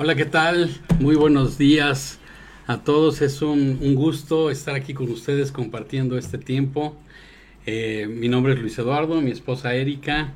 Hola, ¿qué tal? Muy buenos días a todos. Es un, gusto estar aquí con ustedes compartiendo este tiempo. Eh, mi nombre es Luis Eduardo, mi esposa Erika.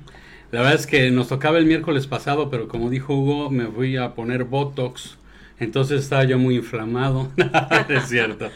La verdad es que nos tocaba el miércoles pasado, pero como dijo Hugo, me fui a poner Botox. Entonces estaba yo muy inflamado. es cierto.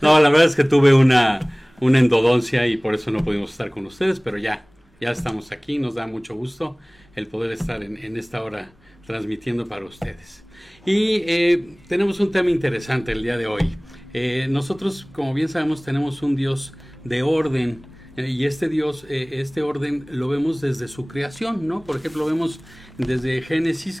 No, la verdad es que tuve una, una endodoncia y por eso no pudimos estar con ustedes, pero ya, ya estamos aquí. Nos da mucho gusto el poder estar en, en esta hora transmitiendo para ustedes. Y eh, tenemos un tema interesante el día de hoy. Eh, nosotros, como bien sabemos, tenemos un Dios de orden. Eh, y este Dios, este orden lo vemos desde su creación, ¿no? Por ejemplo, vemos desde Génesis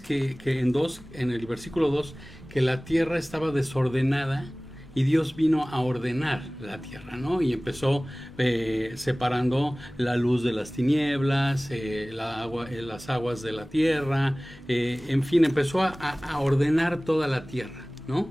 que, que en, dos, en el versículo 2 que la tierra estaba desordenada y Dios vino a ordenar la tierra, ¿no? Y empezó eh, separando la luz de las tinieblas, eh, la agua, eh, las aguas de la tierra, en fin, empezó a, ordenar toda la tierra, ¿no?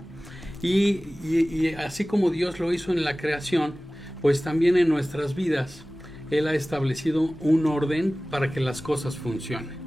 Y, y, así como Dios lo hizo en la creación, pues también en nuestras vidas Él ha establecido un orden para que las cosas funcionen.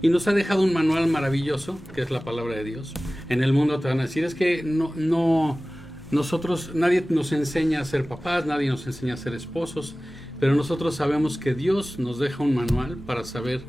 Y nos ha dejado un manual maravilloso, que es la palabra de Dios. En el mundo te van a decir, es que no, no, nosotros, nadie nos enseña a ser papás, nadie nos enseña a ser esposos, pero nosotros sabemos que Dios nos deja un manual para saber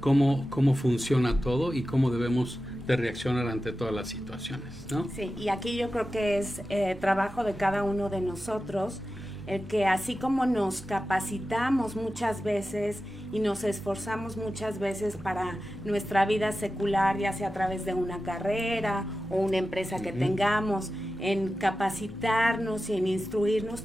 cómo, cómo funciona todo y cómo debemos de reaccionar ante todas las situaciones, ¿no? Sí, y aquí yo creo que es eh, trabajo de cada uno de nosotros el que así como nos capacitamos muchas veces y nos esforzamos muchas veces para nuestra vida secular, ya sea a través de una carrera o una empresa que tengamos, en capacitarnos y en instruirnos,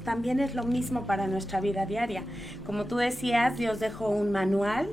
también es lo mismo para nuestra vida diaria. Como tú decías, Dios dejó un manual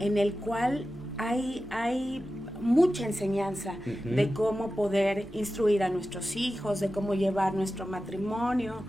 en el cual hay, hay mucha enseñanza de cómo poder instruir a nuestros hijos, de cómo llevar nuestro matrimonio,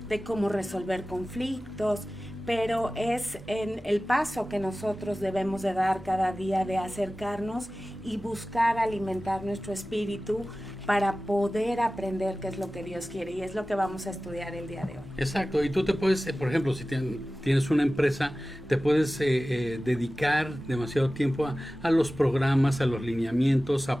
de cómo resolver conflictos, pero es en el paso que nosotros debemos de dar cada día de acercarnos y buscar alimentar nuestro espíritu para poder aprender qué es lo que Dios quiere y es lo que vamos a estudiar el día de hoy. Exacto, y tú te puedes, eh, por ejemplo, si tienes una empresa, te puedes eh, eh, dedicar demasiado tiempo a, a, los programas, a los lineamientos, a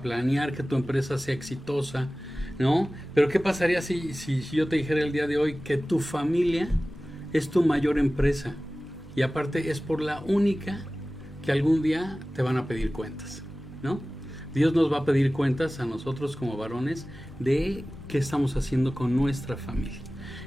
planear que tu empresa sea exitosa, ¿no? Pero ¿qué pasaría si, si, yo te dijera el día de hoy que tu familia es tu mayor empresa y aparte es por la única que algún día te van a pedir cuentas, ¿no? Dios nos va a pedir cuentas a nosotros como varones de qué estamos haciendo con nuestra familia.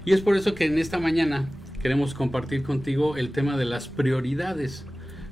Y es por eso que en esta mañana queremos compartir contigo el tema de las prioridades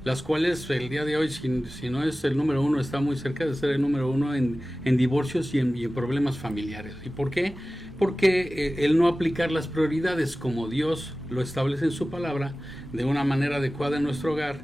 las cuales el día de hoy, si, no es el número uno, está muy cerca de ser el número uno en, divorcios y en, problemas familiares. ¿Y por qué? Porque eh, el no aplicar las prioridades como Dios lo establece en su palabra de una manera adecuada en nuestro hogar,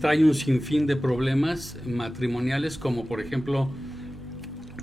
trae un sinfín de problemas matrimoniales como por ejemplo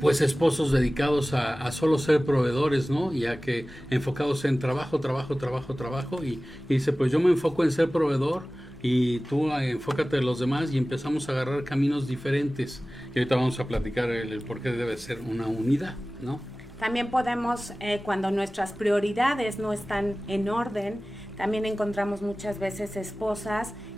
pues esposos dedicados a, solo ser proveedores, ¿no? Ya que enfocados en trabajo, trabajo, trabajo, trabajo y, y dice pues yo me enfoco en ser proveedor, y tú eh, enfócate en los demás y empezamos a agarrar caminos diferentes. Y ahorita vamos a platicar el, por qué debe ser una unidad, ¿no? También podemos, eh, cuando nuestras prioridades no están en orden, también encontramos muchas veces esposas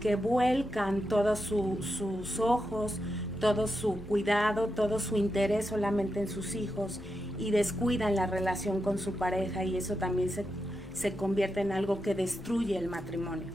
que vuelcan todos sus ojos, todo su cuidado, todo su interés solamente en sus hijos y descuidan la relación con su pareja y eso también se, se convierte en algo que destruye el matrimonio.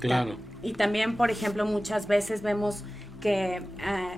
Claro. Y también, por ejemplo, muchas veces vemos que ah,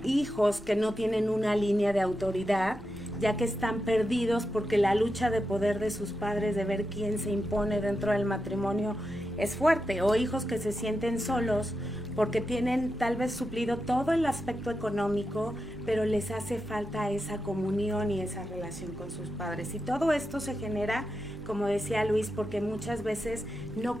hijos que no tienen una línea de autoridad, ya que están perdidos porque la lucha de poder de sus padres de ver quién se impone dentro del matrimonio es fuerte, o hijos que se sienten solos porque tienen tal vez suplido todo el aspecto económico, pero les hace falta esa comunión y esa relación con sus padres. Y todo esto se genera como decía Luis, porque muchas veces no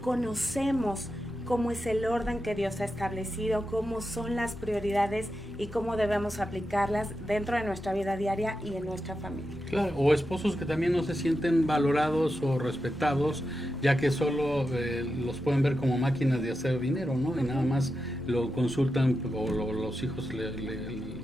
conocemos cómo es el orden que Dios ha establecido, cómo son las prioridades y cómo debemos aplicarlas dentro de nuestra vida diaria y en nuestra familia. Claro, o esposos que también no se sienten valorados o respetados, ya que solo eh, los pueden ver como máquinas de hacer dinero, ¿no? Y nada más lo consultan o los hijos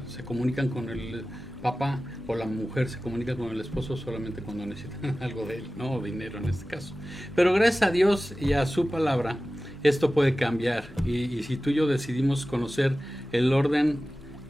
se comunican con el papá o la mujer se comunica con el esposo solamente cuando necesitan algo de él, ¿no? O dinero en este caso. Pero gracias a Dios y a su palabra, esto puede cambiar. Y, si tú y yo decidimos conocer el orden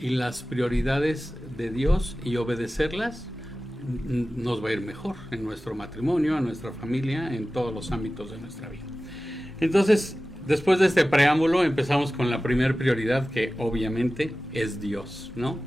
y las prioridades de Dios y obedecerlas, nos va a ir mejor en nuestro matrimonio, en nuestra familia, en todos los ámbitos de nuestra vida. Entonces, después de este preámbulo, empezamos con la primera prioridad que obviamente es Dios, ¿no?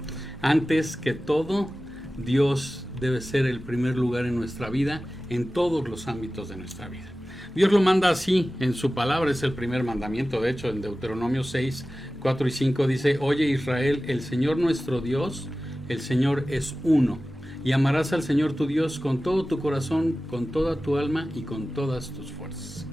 Antes que todo, Dios debe ser el primer lugar en nuestra vida, en todos los ámbitos de nuestra vida. Dios lo manda así en su palabra, es el primer mandamiento. De hecho, en Deuteronomio 6, 4 y 5 dice, Oye Israel, el Señor nuestro Dios, el Señor es uno. Y amarás al Señor tu Dios con todo tu corazón, con toda tu alma y con todas tus fuerzas.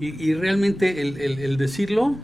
Y, realmente el decirlo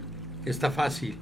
está fácil,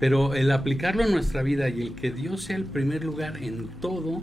pero el aplicarlo en nuestra vida y el que Dios sea el primer lugar en todo,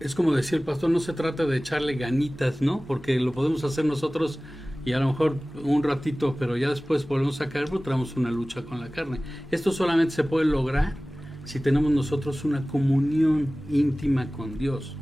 es como decía el pastor, no se trata de echarle ganitas, ¿no? Porque lo podemos hacer nosotros y a lo mejor un ratito, pero ya después volvemos a caer porque traemos una lucha con la carne. Esto solamente se puede lograr si tenemos nosotros una comunión íntima con Dios.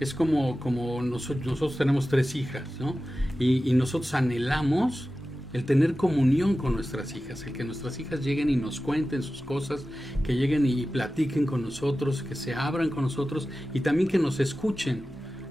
Es como, como nosotros, nosotros tenemos tres hijas, ¿no? Y, y nosotros anhelamos el tener comunión con nuestras hijas, el que nuestras hijas lleguen y nos cuenten sus cosas, que lleguen y platiquen con nosotros, que se abran con nosotros y también que nos escuchen.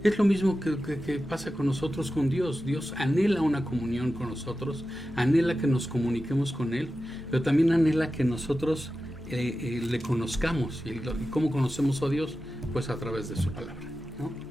Es lo mismo que, pasa con nosotros, con Dios. Dios anhela una comunión con nosotros, anhela que nos comuniquemos con Él, pero también anhela que nosotros eh, eh, le conozcamos. ¿Y, cómo conocemos a Dios? Pues a través de su palabra.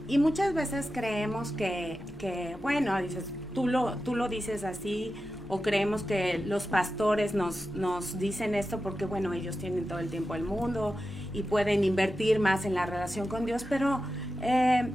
Y muchas veces creemos que, que, bueno, dices, tú lo, tú lo dices así, o creemos que los pastores nos, nos dicen esto porque, bueno, ellos tienen todo el tiempo del mundo y pueden invertir más en la relación con Dios, pero eh,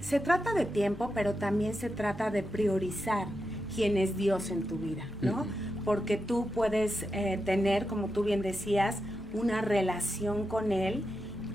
se trata de tiempo, pero también se trata de priorizar quién es Dios en tu vida, ¿no? Porque tú puedes eh, tener, como tú bien decías, una relación con Él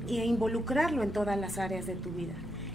e involucrarlo en todas las áreas de tu vida.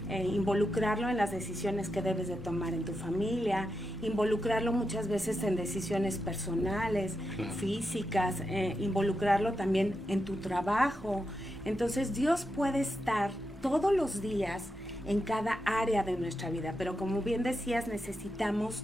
Eh, involucrarlo en las decisiones que debes de tomar en tu familia, involucrarlo muchas veces en decisiones personales, físicas, eh, involucrarlo también en tu trabajo. Entonces Dios puede estar todos los días en cada área de nuestra vida, pero como bien decías, necesitamos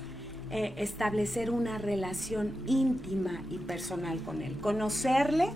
eh, establecer una relación íntima y personal con Él, conocerle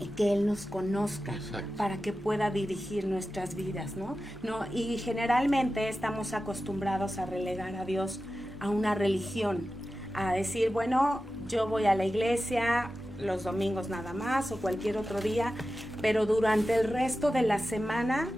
y que Él nos conozca para que pueda dirigir nuestras vidas, ¿no? ¿no? Y generalmente estamos acostumbrados a relegar a Dios a una religión, a decir, bueno, yo voy a la iglesia los domingos nada más o cualquier otro día, pero durante el resto de la semana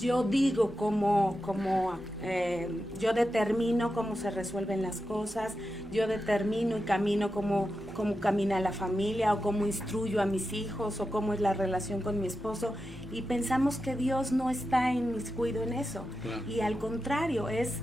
yo digo cómo, cómo eh, yo determino cómo se resuelven las cosas, yo determino y camino cómo, cómo camina la familia o cómo instruyo a mis hijos o cómo es la relación con mi esposo. Y pensamos que Dios no está inmiscuido en eso. Y al contrario es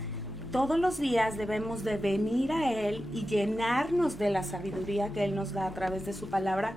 todos los días debemos de venir a Él y llenarnos de la sabiduría que Él nos da a través de su palabra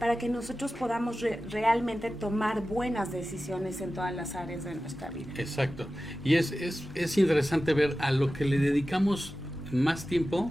para que nosotros podamos realmente tomar buenas decisiones en todas las áreas de nuestra vida. Exacto. Y es, es, es interesante ver a lo que le dedicamos más tiempo,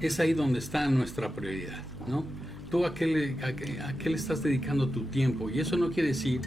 es ahí donde está nuestra prioridad, ¿no? Tú a qué le, a qué, le estás dedicando tu tiempo. Y eso no quiere decir,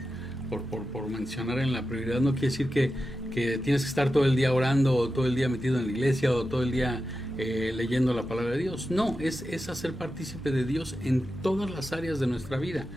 por, por, por mencionar en la prioridad, no quiere decir que, que tienes que estar todo el día orando o todo el día metido en la iglesia o todo el día eh, leyendo la palabra de Dios. No, es, es hacer partícipe de Dios en todas las áreas de nuestra vida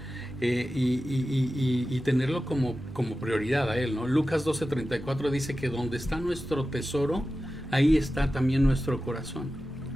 eh, y, tenerlo como, como prioridad a Él. ¿no? Lucas 12:34 dice que donde está nuestro tesoro, ahí está también nuestro corazón.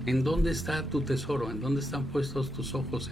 ¿En dónde está tu tesoro? ¿En dónde están puestos tus ojos?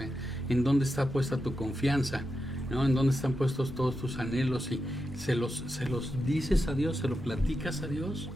¿En dónde está puesta tu confianza? ¿no? En dónde están puestos todos tus anhelos y se los, se los dices a Dios, se lo platicas a Dios.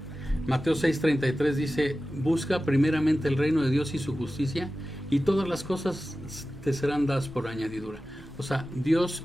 Mateo 6:33 dice, busca primeramente el reino de Dios y su justicia y todas las cosas te serán dadas por añadidura. O sea, Dios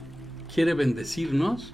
quiere bendecirnos,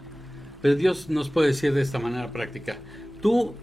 pero Dios nos puede decir de esta manera práctica, tú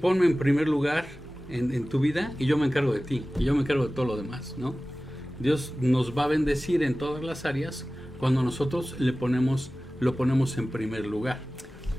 ponme en primer lugar en, tu vida y yo me encargo de ti y yo me encargo de todo lo demás, ¿no? Dios nos va a bendecir en todas las áreas cuando nosotros le ponemos, lo ponemos en primer lugar.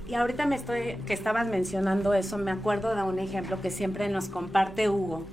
Y ahorita me estoy, que estabas mencionando eso, me acuerdo de un ejemplo que siempre nos comparte Hugo,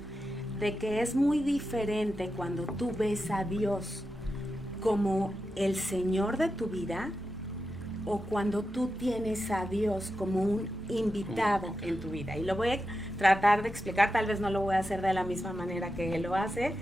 de que es muy diferente cuando tú ves a Dios como el Señor de tu vida o cuando tú tienes a Dios como un invitado en tu vida. Y lo voy a tratar de explicar, tal vez no lo voy a hacer de la misma manera que él lo hace,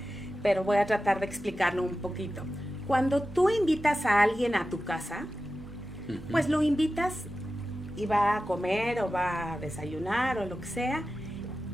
pero voy a tratar de explicarlo un poquito. Cuando tú invitas a alguien a tu casa, pues lo invitas y va a comer o va a desayunar o lo que sea,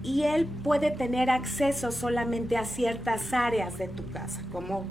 y él puede tener acceso solamente a ciertas áreas de tu casa, como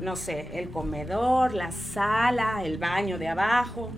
no sé, el comedor, la sala, el baño de abajo.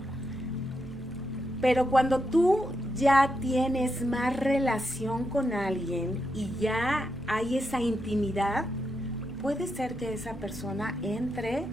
Pero cuando tú ya tienes más relación con alguien y ya hay esa intimidad, puede ser que esa persona entre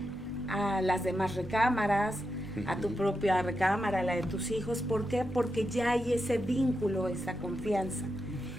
a las demás recámaras, a tu propia recámara, a la de tus hijos. ¿Por qué? Porque ya hay ese vínculo, esa confianza.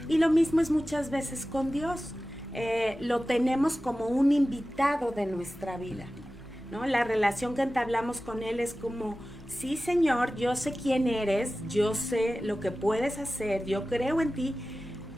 Y lo mismo es muchas veces con Dios. Eh, lo tenemos como un invitado de nuestra vida. ¿no? La relación que entablamos con Él es como, sí Señor, yo sé quién eres, yo sé lo que puedes hacer, yo creo en ti,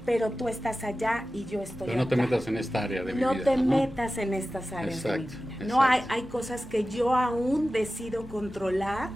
pero tú estás allá y yo estoy pero no te metas en esta área de mi no vida. Te no te metas en estas áreas de mi vida. No hay, hay cosas que yo aún decido controlar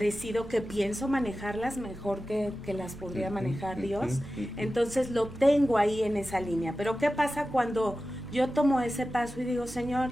decido que pienso manejarlas mejor que, las podría manejar Dios. Entonces lo tengo ahí en esa línea. Pero ¿qué pasa cuando yo tomo ese paso y digo, Señor,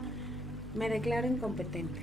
me declaro incompetente?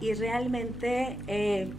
Y realmente eh,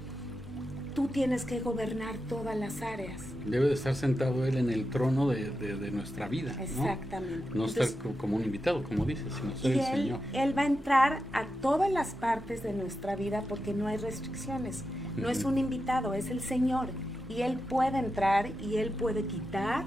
tú tienes que gobernar todas las áreas. Debe de estar sentado Él en el trono de, nuestra vida. Exactamente. No, estar como un invitado, como dices, sino ser el Señor. Él va a entrar a todas las partes de nuestra vida porque no hay restricciones. No es un invitado, es el Señor. Y Él puede entrar y Él puede quitar,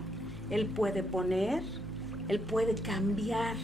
Él puede poner, Él puede cambiar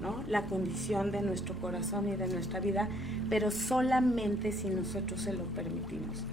¿no? la condición de nuestro corazón y de nuestra vida, pero solamente si nosotros se lo permitimos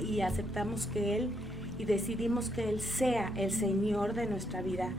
y, aceptamos que Él y decidimos que Él sea el Señor de nuestra vida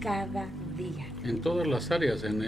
cada día. En todas las áreas, en,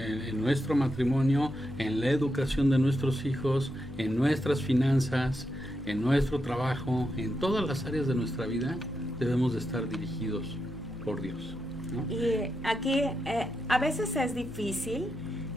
nuestro matrimonio, en la educación de nuestros hijos, en nuestras finanzas, en nuestro trabajo, en todas las áreas de nuestra vida, debemos de estar dirigidos por Dios. Y aquí eh, a veces es difícil,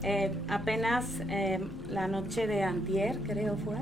eh, apenas eh, la noche de antier, creo fue,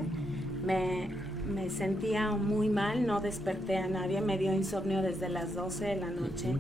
me, me, sentía muy mal, no desperté a nadie, me dio insomnio desde las 12 de la noche.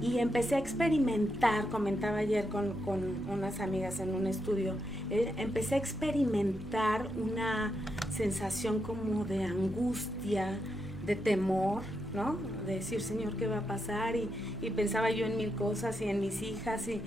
Y empecé a experimentar, comentaba ayer con, con unas amigas en un estudio, empecé a experimentar una sensación como de angustia, de temor, ¿no? De decir, Señor, ¿qué va a pasar? Y, pensaba yo en mil cosas y en mis hijas y,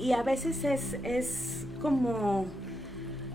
y a veces es, es como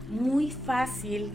muy fácil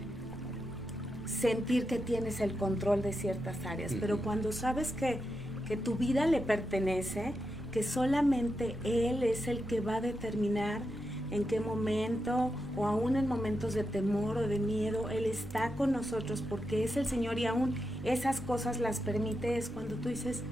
sentir que tienes el control de ciertas áreas, pero cuando sabes que, que tu vida le pertenece, que solamente Él es el que va a determinar en qué momento o aún en momentos de temor o de miedo, Él está con nosotros porque es el Señor y aún esas cosas las permite es cuando tú dices,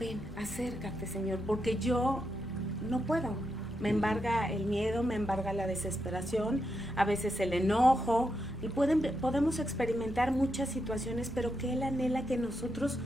ven, acércate Señor, porque yo no puedo. Me embarga el miedo, me embarga la desesperación, a veces el enojo, y pueden, podemos experimentar muchas situaciones, pero que Él anhela que nosotros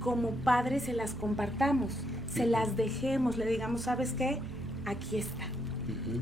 como padres se las compartamos, se las dejemos, le digamos, ¿sabes qué? Aquí está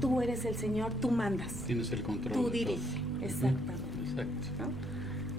Tú eres el Señor, tú mandas. Tienes el control. Tú diriges, exactamente. Exacto.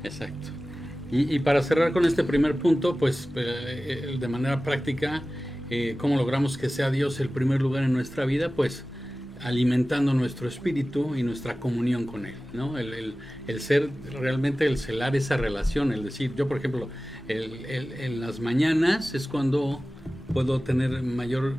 Exacto. Y, para cerrar con este primer punto, pues eh, eh, de manera práctica, eh, ¿cómo logramos que sea Dios el primer lugar en nuestra vida? Pues alimentando nuestro espíritu y nuestra comunión con Él, ¿no? El, ser realmente el celar esa relación, el decir, yo por ejemplo, en las mañanas es cuando puedo tener mayor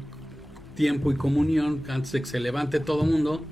tiempo y comunión antes de que se levante todo el mundo.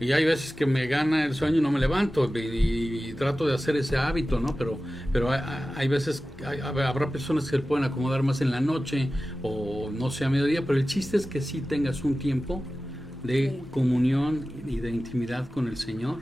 Y hay veces que me gana el sueño y no me levanto y, trato de hacer ese hábito, ¿no? Pero, pero hay, veces, habrá personas que se pueden acomodar más en la noche o no sé a mediodía, pero el chiste es que sí tengas un tiempo de comunión y de intimidad con el Señor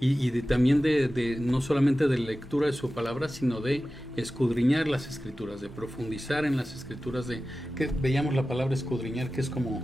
y, también de, no solamente de lectura de su palabra, sino de escudriñar las escrituras, de profundizar en las escrituras, de que veíamos la palabra escudriñar, que es como,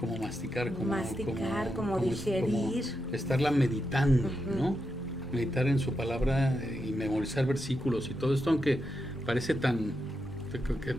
como masticar, como, masticar, como, digerir, estarla meditando, ¿no? Meditar en su palabra y memorizar versículos y todo esto, aunque parece tan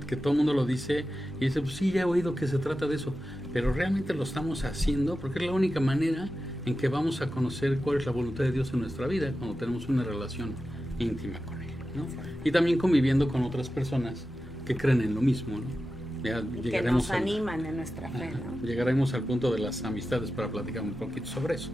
que, todo el mundo lo dice y dice, pues sí, ya he oído que se trata de eso, pero realmente lo estamos haciendo porque es la única manera en que vamos a conocer cuál es la voluntad de Dios en nuestra vida cuando tenemos una relación íntima con Él. ¿no? Y también conviviendo con otras personas que creen en lo mismo. ¿no? Ya que nos animan en nuestra fe. Llegaremos al punto de las amistades para platicar un poquito sobre eso.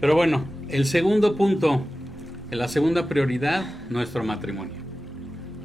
Pero bueno, el segundo punto, la segunda prioridad, nuestro matrimonio.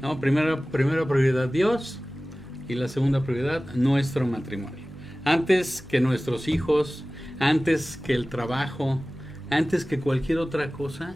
No, primera, primera prioridad Dios y la segunda prioridad nuestro matrimonio. Antes que nuestros hijos, antes que el trabajo, antes que cualquier otra cosa,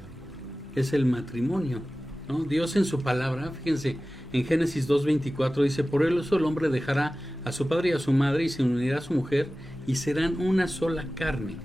es el matrimonio. ¿no? Dios en su palabra, fíjense, en Génesis 2.24 dice, por eso el hombre dejará a su padre y a su madre y se unirá a su mujer y serán una sola carne,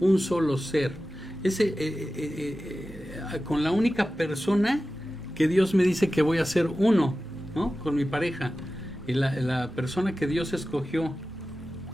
un solo ser. Ese, eh, eh, eh, con la única persona que Dios me dice que voy a ser uno, ¿no? Con mi pareja. Y la, persona que Dios escogió,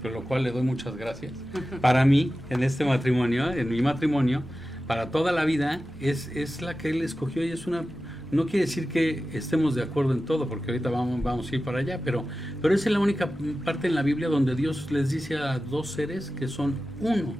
por lo cual le doy muchas gracias, para mí, en este matrimonio, en mi matrimonio, para toda la vida, es, es la que Él escogió y es una... No quiere decir que estemos de acuerdo en todo, porque ahorita vamos, vamos a ir para allá, pero, pero esa es la única parte en la Biblia donde Dios les dice a dos seres que son uno.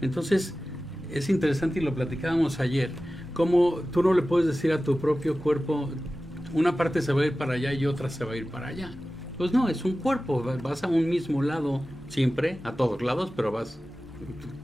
Entonces, es interesante y lo platicábamos ayer como tú no le puedes decir a tu propio cuerpo, una parte se va a ir para allá y otra se va a ir para allá. Pues no, es un cuerpo, vas a un mismo lado siempre, a todos lados, pero vas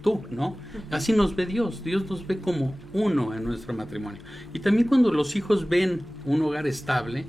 tú, ¿no? Así nos ve Dios, Dios nos ve como uno en nuestro matrimonio. Y también cuando los hijos ven un hogar estable,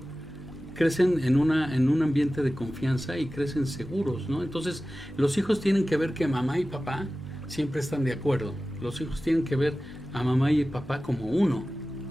crecen en, una, en un ambiente de confianza y crecen seguros, ¿no? Entonces los hijos tienen que ver que mamá y papá siempre están de acuerdo. Los hijos tienen que ver a mamá y papá como uno.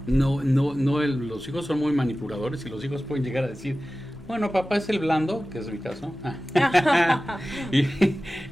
No, no, no, los hijos son muy manipuladores y los hijos pueden llegar a decir, bueno, papá es el blando, que es mi caso,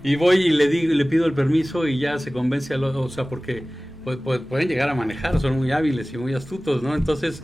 y, voy y le digo, le pido el permiso y ya se convence a los, o sea, porque pueden llegar a manejar, son muy hábiles y muy astutos, ¿no? Entonces,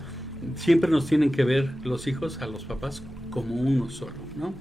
siempre nos tienen que ver los hijos a los papás como uno solo, ¿no?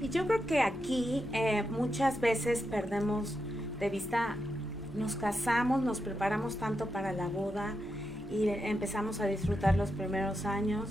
Y yo creo que aquí eh, muchas veces perdemos de vista nos casamos, nos preparamos tanto para la boda y empezamos a disfrutar los primeros años,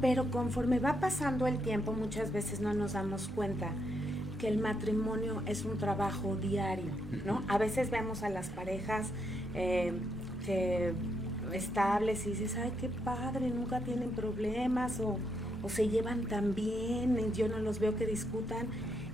pero conforme va pasando el tiempo muchas veces no nos damos cuenta que el matrimonio es un trabajo diario, ¿no? A veces vemos a las parejas eh, estables y dices, ay, qué padre, nunca tienen problemas o, se llevan tan bien, yo no los veo que discutan.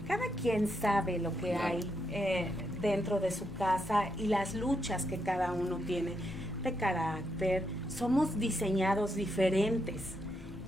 Cada quien sabe lo que hay eh, dentro de su casa y las luchas que cada uno tiene de carácter. Somos diseñados diferentes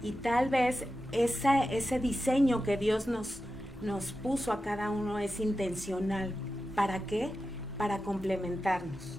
y tal vez ese diseño que Dios nos, nos puso a cada uno es intencional. ¿Para qué? Para complementarnos.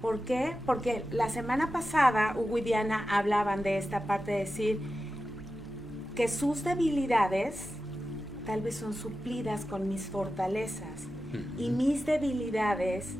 ¿Por qué? Porque la semana pasada Hugo y Diana hablaban de esta parte de decir que sus debilidades tal vez son suplidas con mis fortalezas y mis debilidades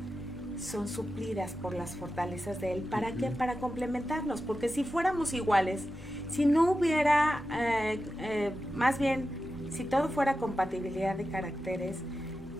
son suplidas por las fortalezas de Él. ¿Para qué? Para complementarnos, porque si fuéramos iguales, si no hubiera, eh, eh, más bien, si todo fuera compatibilidad de caracteres,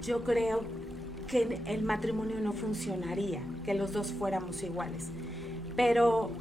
yo creo que el matrimonio no funcionaría, que los dos fuéramos iguales. Pero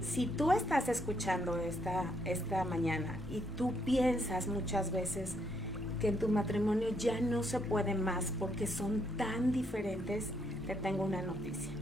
si tú estás escuchando esta, esta mañana y tú piensas muchas veces, en tu matrimonio ya no se puede más porque son tan diferentes, te tengo una noticia.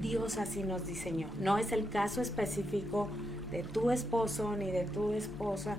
Dios así nos diseñó. No es el caso específico de tu esposo ni de tu esposa.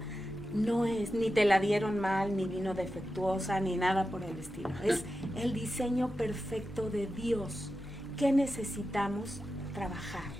No es, ni te la dieron mal, ni vino defectuosa, ni nada por el estilo. Es el diseño perfecto de Dios que necesitamos trabajar.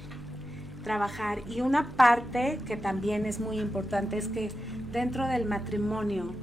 Trabajar. Y una parte que también es muy importante es que dentro del matrimonio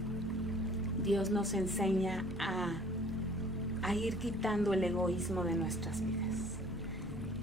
Dios nos enseña a, ir quitando el egoísmo de nuestras vidas.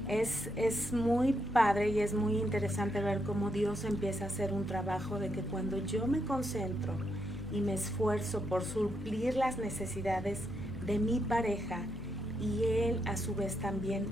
Es, es, muy padre y es muy interesante ver cómo Dios empieza a hacer un trabajo de que cuando yo me concentro y me esfuerzo por suplir las necesidades de mi pareja y él a su vez también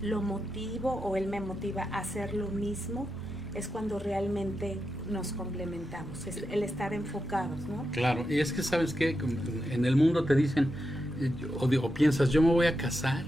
lo motivo o él me motiva a hacer lo mismo, es cuando realmente nos complementamos, es el estar enfocados, ¿no? Claro, y es que sabes que en el mundo te dicen, eh, o, o piensas, yo me voy a casar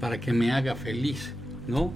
para que me haga feliz, ¿no?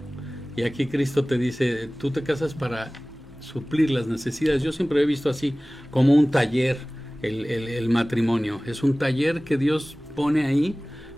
Y aquí Cristo te dice, tú te casas para suplir las necesidades. Yo siempre he visto así como un taller el, el, matrimonio. Es un taller que Dios pone ahí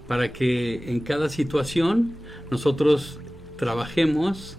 para que en cada situación nosotros trabajemos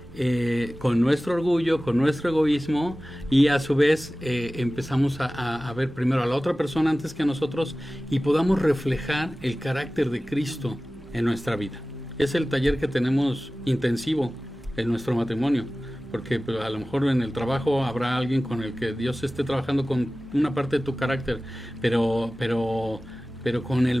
eh, con nuestro orgullo, con nuestro egoísmo y a su vez eh, empezamos a, ver primero a la otra persona antes que a nosotros y podamos reflejar el carácter de Cristo en nuestra vida. Es el taller que tenemos intensivo en nuestro matrimonio, porque pues, a lo mejor en el trabajo habrá alguien con el que Dios esté trabajando con una parte de tu carácter, pero, pero pero con el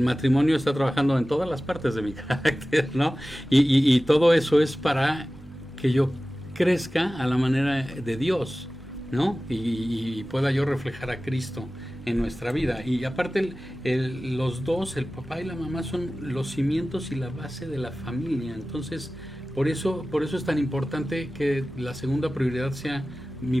matrimonio está trabajando en todas las partes de mi carácter, ¿no? Y, todo eso es para que yo crezca a la manera de Dios, ¿no? Y, y pueda yo reflejar a Cristo en nuestra vida. Y aparte, el, el, los dos, el papá y la mamá, son los cimientos y la base de la familia. Entonces, por eso, por eso es tan importante que la segunda prioridad sea mi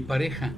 pareja.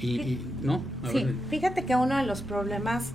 Y, ¿no? A sí, ver. fíjate que uno de los problemas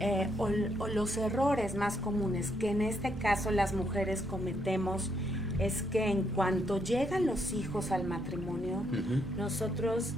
eh, o, o, los errores más comunes que en este caso las mujeres cometemos es que en cuanto llegan los hijos al matrimonio, uh -huh. nosotros,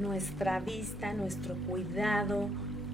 nuestra vista, nuestro cuidado,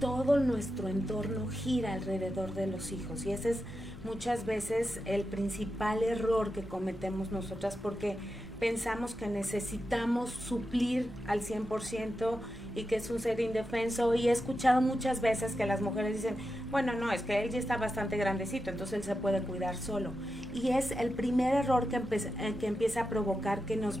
todo nuestro entorno gira alrededor de los hijos. Y ese es muchas veces el principal error que cometemos nosotras porque pensamos que necesitamos suplir al 100% y que es un ser indefenso y he escuchado muchas veces que las mujeres dicen, bueno, no, es que él ya está bastante grandecito, entonces él se puede cuidar solo. Y es el primer error que, eh, que empieza a provocar que nos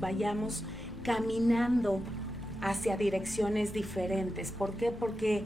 vayamos caminando hacia direcciones diferentes. ¿Por qué? Porque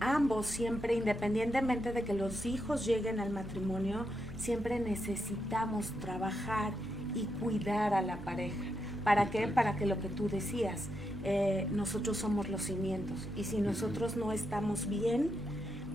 ambos siempre, independientemente de que los hijos lleguen al matrimonio, siempre necesitamos trabajar y cuidar a la pareja. ¿Para qué? Para que lo que tú decías, eh, nosotros somos los cimientos. Y si nosotros no estamos bien,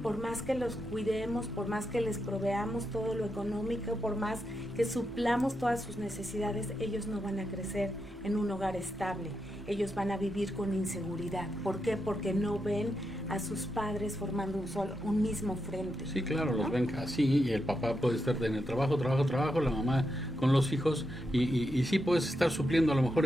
por más que los cuidemos, por más que les proveamos todo lo económico, por más que suplamos todas sus necesidades, ellos no van a crecer en un hogar estable. Ellos van a vivir con inseguridad. ¿Por qué? Porque no ven a sus padres formando un solo, un mismo frente. Sí, claro, ¿no? los ven así y el papá puede estar en el trabajo, trabajo, trabajo, la mamá con los hijos y, y, y sí puedes estar supliendo a lo mejor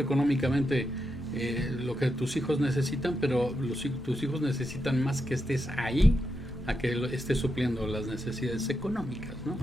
económicamente eh, lo que tus hijos necesitan, pero los, tus hijos necesitan más que estés ahí a que esté supliendo las necesidades económicas. ¿no?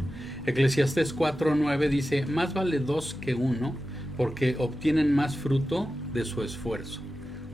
Eclesiastes 4.9 dice, más vale dos que uno, porque obtienen más fruto de su esfuerzo.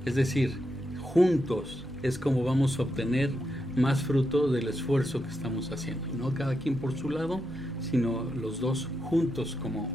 Es decir, juntos es como vamos a obtener más fruto del esfuerzo que estamos haciendo. No cada quien por su lado, sino los dos juntos como,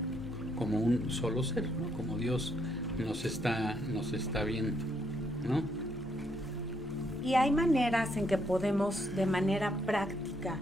como un solo ser, ¿no? como Dios nos está, nos está viendo. ¿no? Y hay maneras en que podemos de manera práctica,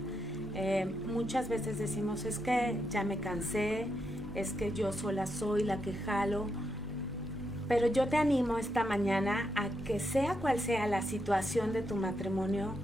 eh, muchas veces decimos, es que ya me cansé, es que yo sola soy la que jalo, pero yo te animo esta mañana a que sea cual sea la situación de tu matrimonio,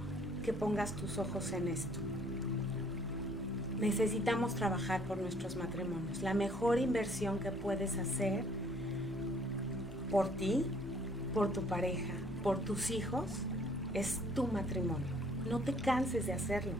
que pongas tus ojos en esto. Necesitamos trabajar por nuestros matrimonios. La mejor inversión que puedes hacer por ti, por tu pareja, por tus hijos, es tu matrimonio. No te canses de hacerlo.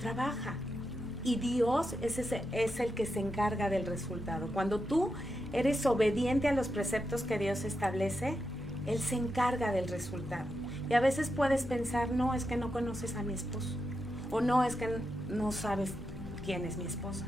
Trabaja. Y Dios es, es el que se encarga del resultado. Cuando tú eres obediente a los preceptos que Dios establece, Él se encarga del resultado. Y a veces puedes pensar, no, es que no conoces a mi esposo. O no, es que no sabes quién es mi esposa.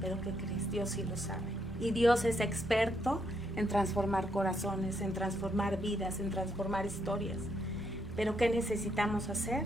Pero ¿qué crees? Dios sí lo sabe. Y Dios es experto en transformar corazones, en transformar vidas, en transformar historias. Pero ¿qué necesitamos hacer?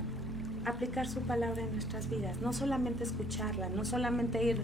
Aplicar su palabra en nuestras vidas, no solamente escucharla, no solamente ir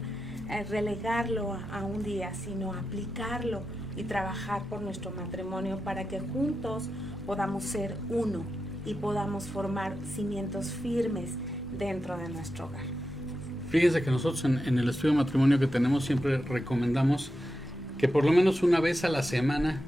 a relegarlo a, un día, sino aplicarlo y trabajar por nuestro matrimonio para que juntos podamos ser uno y podamos formar cimientos firmes dentro de nuestro hogar. Fíjense que nosotros en, en, el estudio de matrimonio que tenemos siempre recomendamos que por lo menos una vez a la semana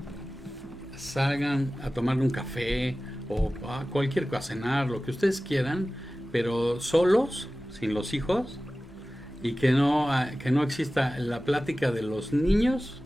salgan a tomar un café a cualquier cosa, cenar, lo que ustedes quieran, pero solos, sin los hijos, y que no, ah, que no exista la plática de los niños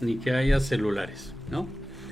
ni que haya celulares, ¿no?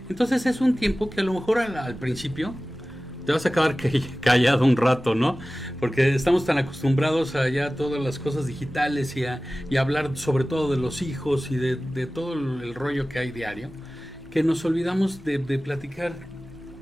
Entonces es un tiempo que a lo mejor al, principio te vas a acabar callado un rato, ¿no? Porque estamos tan acostumbrados a ya todas las cosas digitales y a, hablar sobre todo de los hijos y de, todo el, rollo que hay diario, que nos olvidamos de, platicar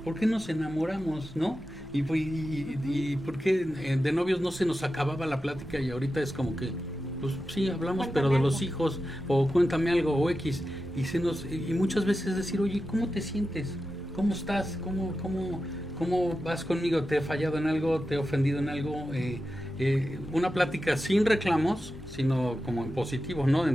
por qué nos enamoramos, ¿no? Y, y, y, por qué eh, de novios no se nos acababa la plática y ahorita es como que pues sí, hablamos, pero de los hijos, o cuéntame algo, o X, y, se nos, y muchas veces decir, oye, ¿cómo te sientes? ¿Cómo estás? ¿Cómo, cómo, cómo vas conmigo? ¿Te he fallado en algo? ¿Te he ofendido en algo? Eh, eh, una plática sin reclamos, sino como en positivo, ¿no? En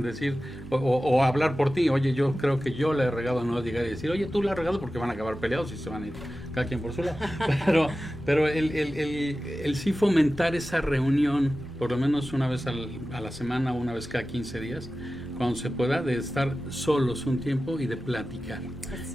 decir, o, hablar por ti, oye, yo creo que yo le he regado, no llegar y decir, oye, tú le has regado porque van a acabar peleados y se van a ir cada quien por su lado. Pero, pero el, el, el, el sí fomentar esa reunión, por lo menos una vez a la semana, una vez cada 15 días, cuando se pueda, de estar solos un tiempo y de platicar.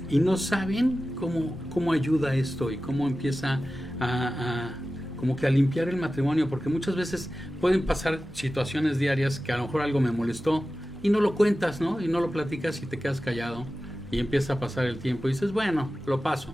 Y no saben cómo, cómo ayuda esto y cómo empieza a como que a limpiar el matrimonio, porque muchas veces pueden pasar situaciones diarias que a lo mejor algo me molestó y no lo cuentas, ¿no? Y no lo platicas y te quedas callado y empieza a pasar el tiempo y dices, bueno, lo paso.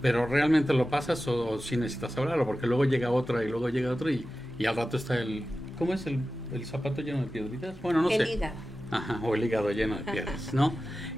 Pero realmente lo pasas o, si necesitas hablarlo, porque luego llega otra y luego llega otra y, y al rato está el... ¿Cómo es el, el zapato lleno de piedritas? Bueno, no sé. Ajá, o el hígado lleno de piedras, ¿no?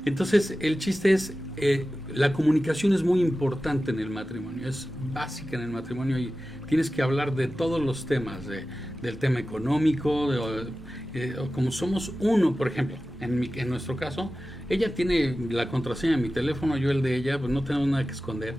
Entonces, el chiste es, eh, la comunicación es muy importante en el matrimonio, es básica en el matrimonio y tienes que hablar de todos los temas, de, del tema económico, de, eh, como somos uno, por ejemplo, en, mi, en nuestro caso, ella tiene la contraseña de mi teléfono, yo el de ella, pues no tenemos nada que esconder.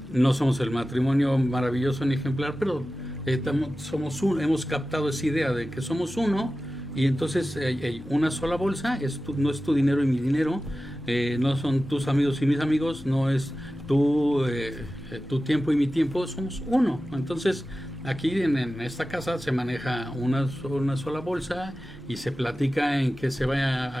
No somos el matrimonio maravilloso ni ejemplar, pero eh, somos uno, hemos captado esa idea de que somos uno y entonces hay una sola bolsa, es no es tu dinero y mi dinero, eh, no son tus amigos y mis amigos, no es tu, eh, tu tiempo y mi tiempo, somos uno. Entonces aquí en, esta casa se maneja una, una, sola bolsa y se platica en qué se vaya a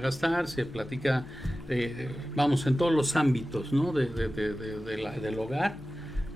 gastar, se platica, eh, vamos, en todos los ámbitos ¿no? de, de, la, del hogar.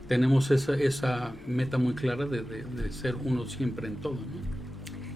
Tenemos esa, esa meta muy clara de, ser uno siempre en todo. ¿no?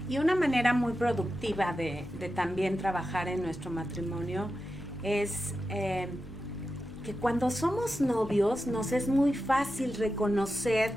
Y una manera muy productiva de, también trabajar en nuestro matrimonio es eh, que cuando somos novios nos es muy fácil reconocer,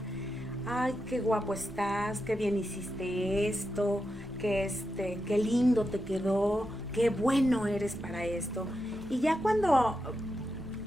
ay, qué guapo estás, qué bien hiciste esto, qué, este, qué lindo te quedó, qué bueno eres para esto. Y ya cuando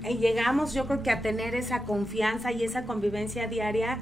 eh, llegamos, yo creo que a tener esa confianza y esa convivencia diaria,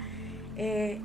eh,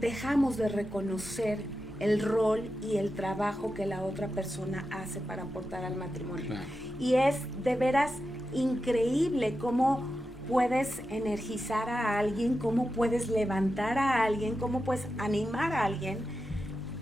dejamos de reconocer el rol y el trabajo que la otra persona hace para aportar al matrimonio. Y es de veras increíble cómo puedes energizar a alguien, cómo puedes levantar a alguien, cómo puedes animar a alguien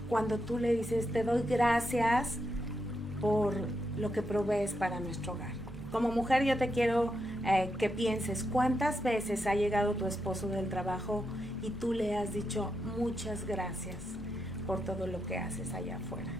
cuando tú le dices, te doy gracias por lo que provees para nuestro hogar. Como mujer yo te quiero eh, que pienses cuántas veces ha llegado tu esposo del trabajo y tú le has dicho muchas gracias por todo lo que haces allá afuera.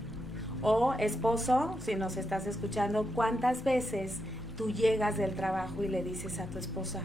O esposo, si nos estás escuchando, ¿cuántas veces tú llegas del trabajo y le dices a tu esposa,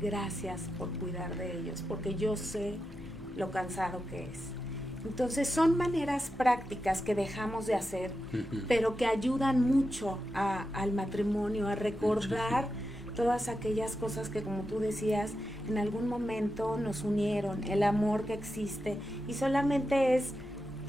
gracias por cuidar de ellos, porque yo sé lo cansado que es? Entonces son maneras prácticas que dejamos de hacer, pero que ayudan mucho al matrimonio, a recordar todas aquellas cosas que como tú decías, en algún momento nos unieron, el amor que existe, y solamente es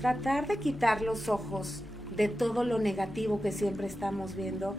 tratar de quitar los ojos de todo lo negativo que siempre estamos viendo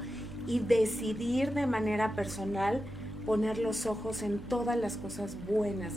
y decidir de manera personal poner los ojos en todas las cosas buenas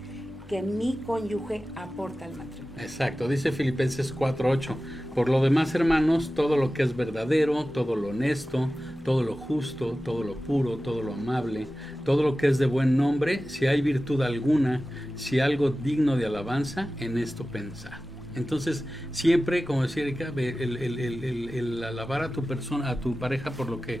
que mi cónyuge aporta al matrimonio. Exacto, dice Filipenses 4:8. Por lo demás, hermanos, todo lo que es verdadero, todo lo honesto, todo lo justo, todo lo puro, todo lo amable, todo lo que es de buen nombre, si hay virtud alguna, si algo digno de alabanza, en esto pensad. Entonces, siempre, como decía Erika, el, el, alabar a tu persona, a tu pareja por lo que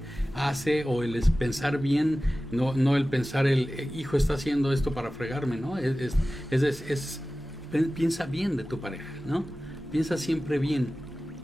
hace, o el pensar bien, no, no el pensar el eh, hijo está haciendo esto para fregarme, ¿no? Es, es, es, piensa bien de tu pareja, ¿no? Piensa siempre bien.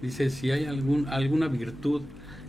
Dice, si hay algún, alguna virtud,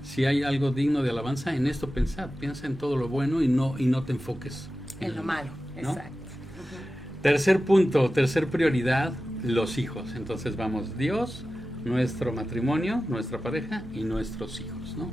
si hay algo digno de alabanza, en esto pensad, piensa en todo lo bueno y no, y no te enfoques en, lo malo. Exacto. Tercer punto, tercer prioridad, los hijos. Entonces vamos, Dios, nuestro matrimonio, nuestra pareja y nuestros hijos, ¿no?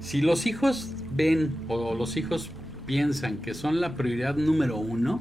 Si los hijos ven o los hijos piensan que son la prioridad número uno,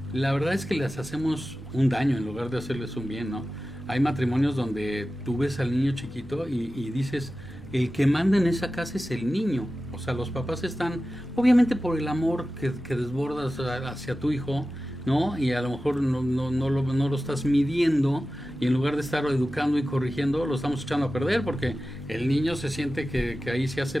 la verdad es que les hacemos un daño en lugar de hacerles un bien, ¿no? Hay matrimonios donde tú ves al niño chiquito y, dices, el que manda en esa casa es el niño. O sea, los papás están, obviamente por el amor que, desbordas hacia tu hijo, ¿no? Y a lo mejor no, no, no, lo, no, lo, estás midiendo y en lugar de estar educando y corrigiendo, lo estamos echando a perder porque el niño se siente que, que ahí se hace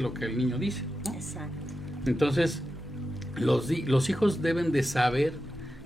lo que el niño dice. Exacto. Entonces, los, los hijos deben de saber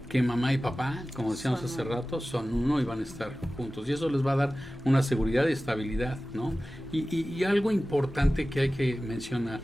que mamá y papá, como decíamos hace rato, son uno y van a estar juntos. Y eso les va a dar una seguridad y estabilidad, ¿no? Y, algo importante que hay que mencionar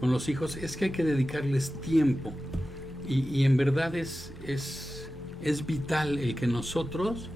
con los hijos es que hay que dedicarles tiempo. Y, en verdad es, es, es vital el que nosotros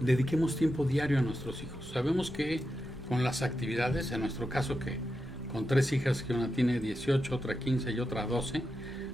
dediquemos tiempo diario a nuestros hijos. Sabemos que con las actividades, en nuestro caso que con tres hijas, que una tiene 18, otra 15 y otra 12,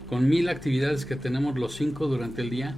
con mil actividades que tenemos los cinco durante el día,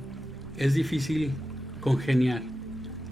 es difícil congeniar.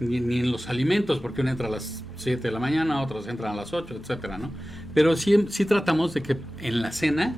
Ni, en los alimentos, porque uno entra a las 7 de la mañana, otros entran a las 8, etcétera, ¿no? Pero sí, sí tratamos de que en la cena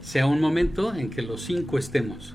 sea un momento en que los cinco estemos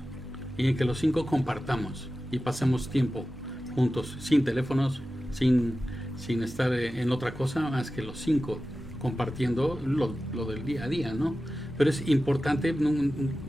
y en que los cinco compartamos y pasemos tiempo juntos, sin teléfonos, sin, sin estar en otra cosa más que los cinco compartiendo lo, lo del día a día, ¿no? pero es importante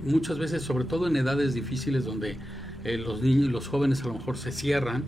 muchas veces, sobre todo en edades difíciles donde eh, los niños y los jóvenes a lo mejor se cierran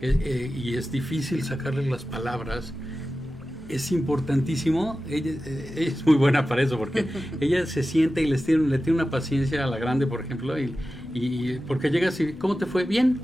eh, eh, y es difícil sacarles las palabras. Es importantísimo, ella, es muy buena para eso porque ella se siente y les tiene, le tiene una paciencia a la grande, por ejemplo, y, y porque llega así, ¿cómo te fue? Bien,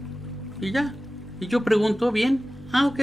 y ya. Y yo pregunto, bien, ah, ok,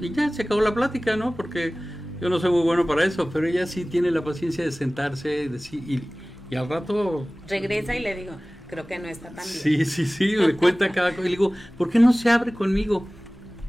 y ya se acabó la plática, ¿no? Porque yo no soy muy bueno para eso, pero ella sí tiene la paciencia de sentarse decir, y, y al rato... Regresa y le digo, creo que no está tan bien. Sí, sí, sí, me cuenta cada cosa. Y le digo, ¿por qué no se abre conmigo?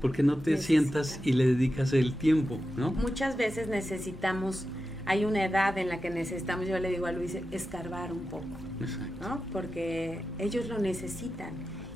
Porque no te sientas y le dedicas el tiempo, ¿no? Muchas veces necesitamos, hay una edad en la que necesitamos, yo le digo a Luis, escarbar un poco, Exacto. ¿no? Porque ellos lo necesitan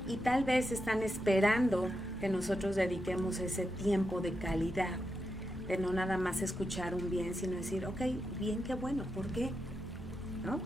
y tal vez están esperando que nosotros dediquemos ese tiempo de calidad de no nada más escuchar un bien, sino decir, ok, bien, qué bueno, ¿por qué? ¿No?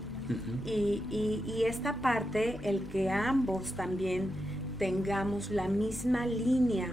y, y, esta parte, el que ambos también tengamos la misma línea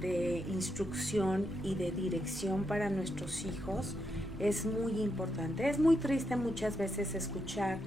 de instrucción y de dirección para nuestros hijos es muy importante. Es muy triste muchas veces escuchar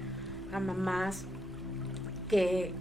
a mamás que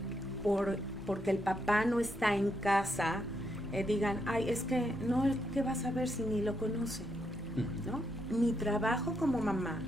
por, porque el papá no está en casa, eh, digan, ay, es que no, ¿qué vas a ver si ni lo conoce? ¿No? Mi trabajo como mamá,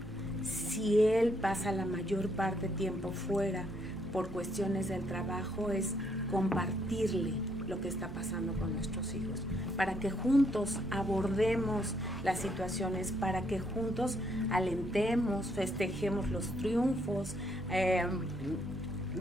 si él pasa la mayor parte del tiempo fuera por cuestiones del trabajo, es compartirle lo que está pasando con nuestros hijos, para que juntos abordemos las situaciones, para que juntos alentemos, festejemos los triunfos, eh,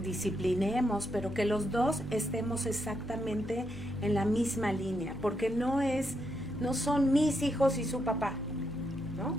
disciplinemos, pero que los dos estemos exactamente en la misma línea, porque no es, no son mis hijos y su papá, ¿no?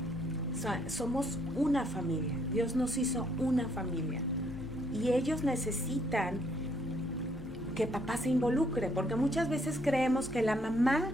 somos una familia, Dios nos hizo una familia y ellos necesitan que papá se involucre, porque muchas veces creemos que la mamá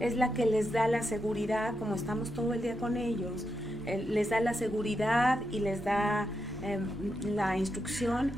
es la que les da la seguridad, como estamos todo el día con ellos, eh, les da la seguridad y les da em, la instrucción,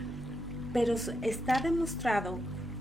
pero está demostrado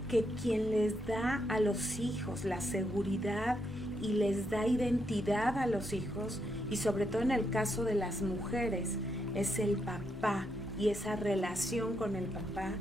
que quien les da a los hijos la seguridad y les da identidad a los hijos, y sobre todo en el caso de las mujeres, es el papá y esa relación con el papá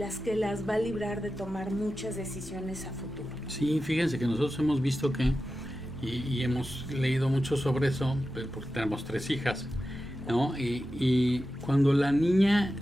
las que las va a librar de tomar muchas decisiones a futuro. Sí, fíjense que nosotros hemos visto que, y, hemos leído mucho sobre eso, pues, porque tenemos tres hijas, ¿no? Y, y cuando la niña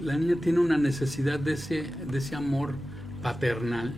la niña tiene una necesidad de ese, de ese amor paternal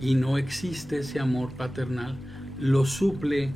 y no existe ese amor paternal, lo suple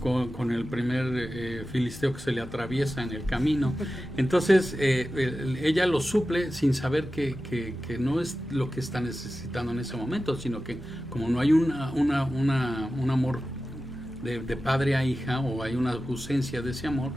con, el primer eh, filisteo que se le atraviesa en el camino. Entonces eh, ella lo suple sin saber que, que, no es lo que está necesitando en ese momento, sino que como no hay una, una, una un amor de, de, padre a hija o hay una ausencia de ese amor,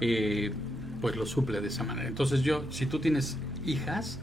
eh, pues lo suple de esa manera. Entonces yo, si tú tienes hijas,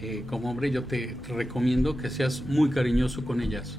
eh, como hombre yo te recomiendo que seas muy cariñoso con ellas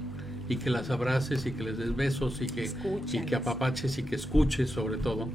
y que las abraces y que les des besos y que, y que apapaches y que escuches sobre todo,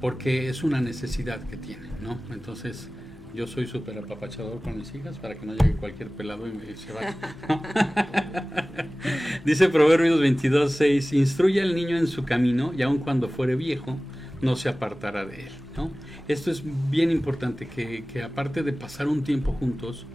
porque es una necesidad que tienen, ¿no? Entonces, yo soy súper apapachador con mis hijas para que no llegue cualquier pelado y me se vaya. Dice Proverbios 22, 6, instruye al niño en su camino y aun cuando fuere viejo, no se apartará de él. ¿no? Esto es bien importante, que, que aparte de pasar un tiempo juntos,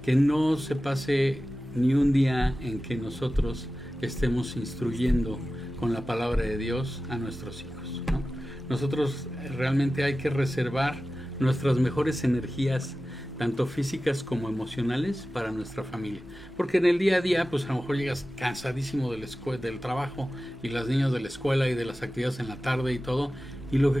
que no se pase ni un día en que nosotros estemos instruyendo con la palabra de Dios a nuestros hijos. ¿no? Nosotros realmente hay que reservar nuestras mejores energías, tanto físicas como emocionales, para nuestra familia. Porque en el día a día, pues a lo mejor llegas cansadísimo del, del trabajo y las niñas de la escuela y de las actividades en la tarde y todo, y lo que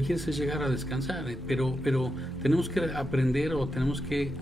quieres es llegar a descansar, eh, pero, pero tenemos que aprender o tenemos que,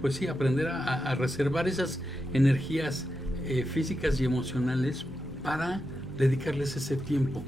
pues sí, aprender a, reservar esas energías eh, físicas y emocionales para dedicarles ese tiempo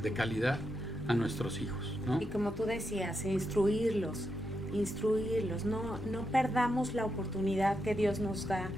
de calidad a nuestros hijos. Y como tú decías, instruirlos, instruirlos, no, no perdamos la oportunidad que Dios nos da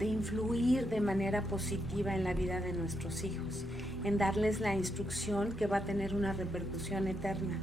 de influir de manera positiva en la vida de nuestros hijos, en darles la instrucción que va a tener una repercusión eterna.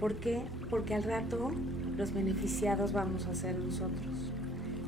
¿Por qué? Porque al rato los beneficiados vamos a ser nosotros.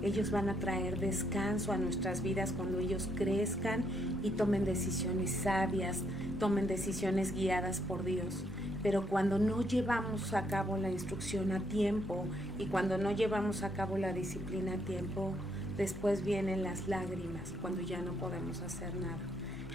Ellos van a traer descanso a nuestras vidas cuando ellos crezcan y tomen decisiones sabias, tomen decisiones guiadas por Dios. Pero cuando no llevamos a cabo la instrucción a tiempo y cuando no llevamos a cabo la disciplina a tiempo, después vienen las lágrimas cuando ya no podemos hacer nada.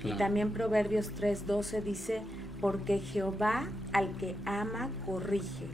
Y también Proverbios 3:12 dice, porque Jehová al que ama corrige,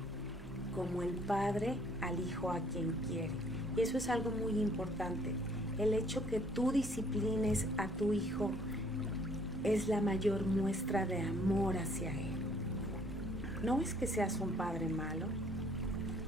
como el Padre al Hijo a quien quiere. Y eso es algo muy importante. El hecho que tú disciplines a tu hijo es la mayor muestra de amor hacia él. No es que seas un padre malo.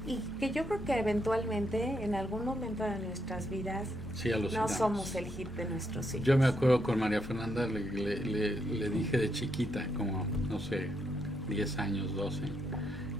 Y que yo creo que eventualmente, en algún momento de nuestras vidas, no somos el hit de nuestros hijos. Yo me acuerdo con María Fernanda, le, le dije de chiquita, como, no sé, 10 años, 12,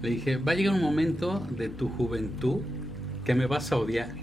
le dije, va a llegar un momento de tu juventud que me vas a odiar,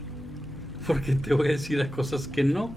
porque te voy a decir cosas que no,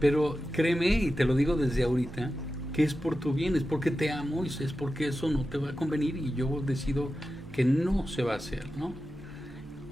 pero créeme, y te lo digo desde ahorita, que es por tu bien, es porque te amo y es porque eso no te va a convenir y yo decido que no se va a hacer, ¿no?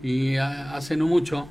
Y hace no mucho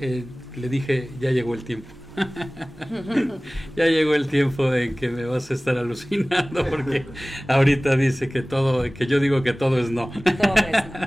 eh, le dije, ya llegó el tiempo. ya llegó el tiempo de que me vas a estar alucinando porque ahorita dice que todo, que yo digo que todo es no.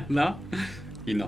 no. Y no.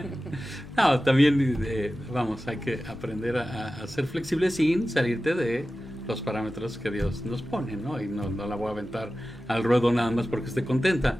no, también, eh, vamos, hay que aprender a, ser flexible sin salirte de los parámetros que Dios nos pone, ¿no? Y no, no la voy a aventar al ruedo nada más porque esté contenta.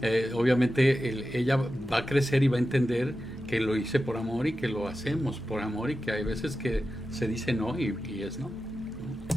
Eh, obviamente ella va a crecer y va a entender que lo hice por amor y que lo hacemos por amor y que hay veces que se dice no y, es no.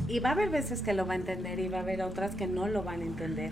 Y va a haber veces que lo va a entender y va a haber otras que no lo van a entender.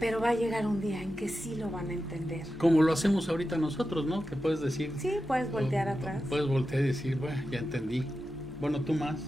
Pero va a llegar un día en que sí lo van a entender. Como lo hacemos ahorita nosotros, ¿no? Que puedes decir. Sí, puedes voltear atrás. Puedes voltear y decir, bueno, ya entendí. Bueno, tú más.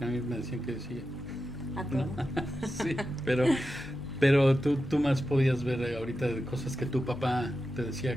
A mí me decían que decía. ¿A todo? sí, pero, pero tú, tú más podías ver ahorita cosas que tu papá te decía,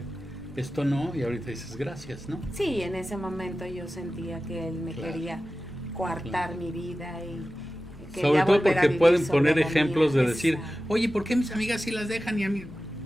esto no, y ahorita dices gracias, ¿no? Sí, en ese momento yo sentía que él me quería coartar mi vida y sobre todo porque pueden poner ejemplos de decir, oye, ¿por qué mis amigas sí las dejan y a mí?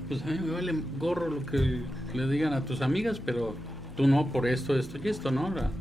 Pues a mí me vale gorro lo que le digan a tus amigas, pero tú no por esto, esto y esto, ¿no? La,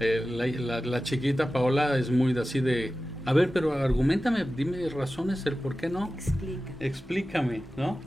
eh, la, chiquita Paola es muy así de, a ver, pero argumentame, dime razones el por qué no. Explica. Explícame, ¿no?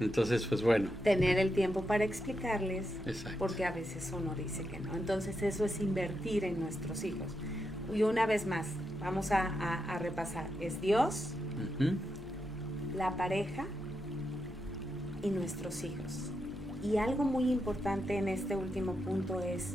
Entonces, pues bueno. Tener el tiempo para explicarles, porque a veces uno dice que no. Entonces, eso es invertir en nuestros hijos. Y una vez más, vamos a, repasar. Es Dios, la pareja y nuestros hijos. Y algo muy importante en este último punto es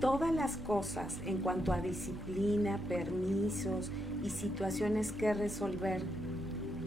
todas las cosas en cuanto a disciplina, permisos y situaciones que resolver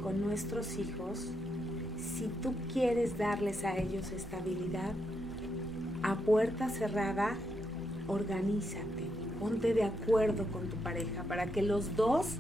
con nuestros hijos, si tú quieres darles a ellos estabilidad, a puerta cerrada, organízate ponte de acuerdo con tu pareja para que los dos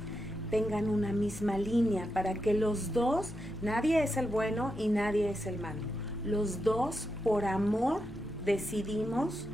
tengan una misma línea, para que los dos, nadie es el bueno y nadie es el malo. Los dos por amor decidimos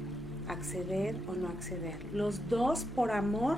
acceder o no acceder. Los dos por amor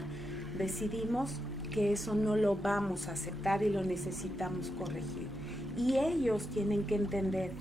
decidimos que eso no lo vamos a aceptar y lo necesitamos corregir. Y ellos tienen que entender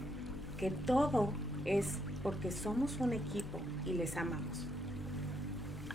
que todo es porque somos un equipo y les amamos.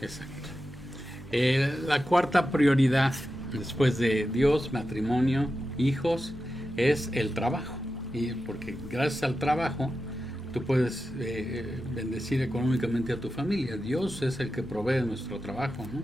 Exacto. Eh, la cuarta prioridad después de Dios, matrimonio, hijos, es el trabajo. Y porque gracias al trabajo tú puedes eh, bendecir económicamente a tu familia. Dios es el que provee nuestro trabajo, ¿no?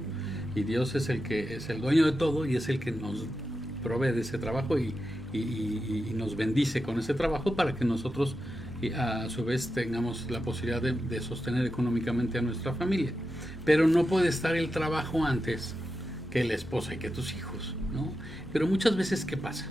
Y Dios es el que es el dueño de todo y es el que nos provee de ese trabajo y, nos bendice con ese trabajo para que nosotros a su vez tengamos la posibilidad de, sostener económicamente a nuestra familia. Pero no puede estar el trabajo antes que la esposa y que tus hijos, ¿no? Pero muchas veces, ¿qué pasa?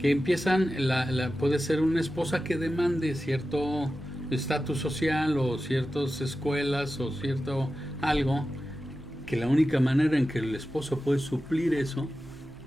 que empiezan, la, puede ser una esposa que demande cierto estatus social o ciertas escuelas o cierto algo, que la única manera en que el esposo puede suplir eso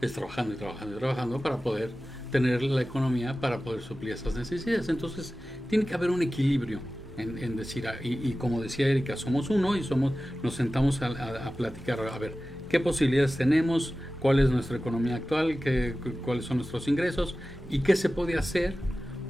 es trabajando y trabajando y trabajando para poder tener la economía para poder suplir esas necesidades. Entonces, tiene que haber un equilibrio en, decir, y, como decía Erika, somos uno y somos, nos sentamos a, a platicar, a ver, qué posibilidades tenemos, cuál es nuestra economía actual, qué, cuáles son nuestros ingresos y qué se puede hacer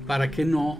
para que no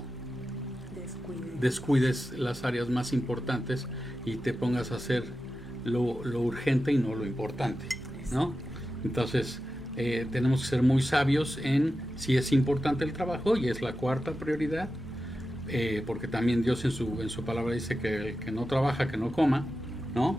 descuides. las áreas más importantes y te pongas a hacer lo, urgente y no lo importante, ¿no? Entonces, eh, tenemos que ser muy sabios en si es importante el trabajo y es la cuarta prioridad, eh, porque también Dios en su, en su palabra dice que el que no trabaja, que no coma, ¿no?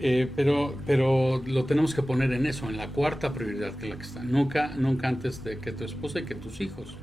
Eh, pero, pero lo tenemos que poner en eso, en la cuarta prioridad que la que está. Nunca, nunca antes de que tu esposa y que tus hijos.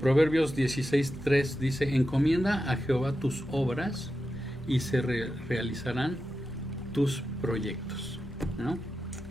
Proverbios 16.3 dice, encomienda a Jehová tus obras y se realizarán tus proyectos. ¿no?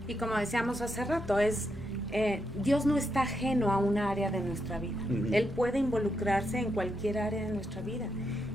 Y como decíamos hace rato, es eh, Dios no está ajeno a una área de nuestra vida. Él puede involucrarse en cualquier área de nuestra vida,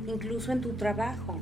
incluso en tu trabajo.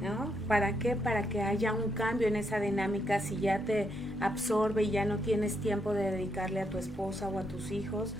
¿no? ¿Para qué? Para que haya un cambio en esa dinámica si ya te absorbe y ya no tienes tiempo de dedicarle a tu esposa o a tus hijos,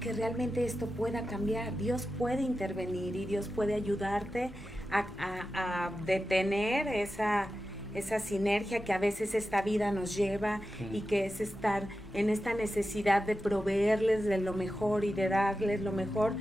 que realmente esto pueda cambiar. Dios puede intervenir y Dios puede ayudarte a, detener esa, esa sinergia que a veces esta vida nos lleva y que es estar en esta necesidad de proveerles de lo mejor y de darles lo mejor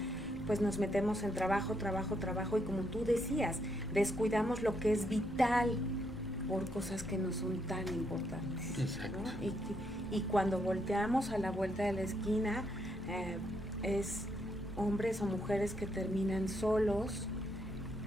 pues nos metemos en trabajo, trabajo, trabajo y como tú decías, descuidamos lo que es vital por cosas que no son tan importantes. Exacto. Y, cuando volteamos a la vuelta de la esquina, eh, es hombres o mujeres que terminan solos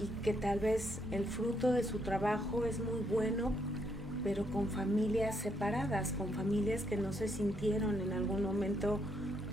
y que tal vez el fruto de su trabajo es muy bueno, pero con familias separadas, con familias que no se sintieron en algún momento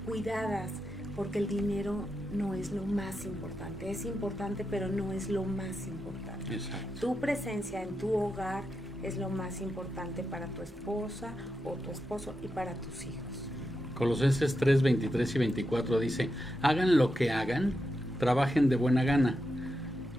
cuidadas porque el dinero no es lo más importante. Es importante, pero no es lo más importante. Tu presencia en tu hogar es lo más importante para tu esposa o tu esposo y para tus hijos. Colosenses 3, 23 y 24 dice, hagan lo que hagan, trabajen de buena gana,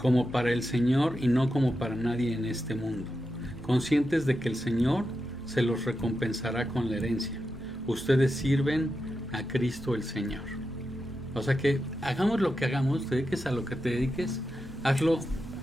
como para el Señor y no como para nadie en este mundo, conscientes de que el Señor se los recompensará con la herencia. Ustedes sirven a Cristo el Señor. O sea que hagamos lo que hagamos, te dediques a lo que te dediques, hazlo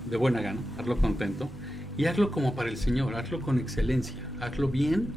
de buena gana, hazlo contento y hazlo como para el Señor, hazlo con excelencia, hazlo bien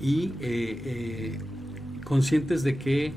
y eh, eh, conscientes de que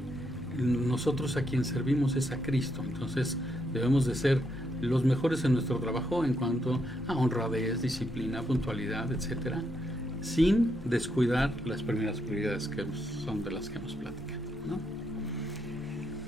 nosotros a quien servimos es a Cristo. Entonces debemos de ser los mejores en nuestro trabajo en cuanto a honradez, disciplina, puntualidad, etcétera, sin descuidar las primeras prioridades que son de las que nos platican. ¿no?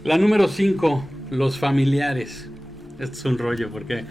La número 5, los familiares. Esto es un rollo porque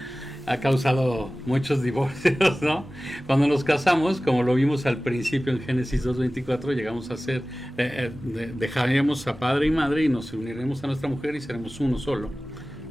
ha causado muchos divorcios, ¿no? Cuando nos casamos, como lo vimos al principio en Génesis 2.24, llegamos a ser, eh, eh, dejaremos a padre y madre y nos uniremos a nuestra mujer y seremos uno solo,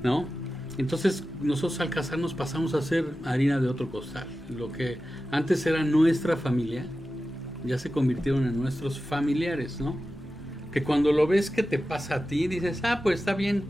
¿no? Entonces nosotros al casarnos pasamos a ser harina de otro costal. Lo que antes era nuestra familia, ya se convirtieron en nuestros familiares, ¿no? que cuando lo ves que te pasa a ti, dices, ah, pues está bien.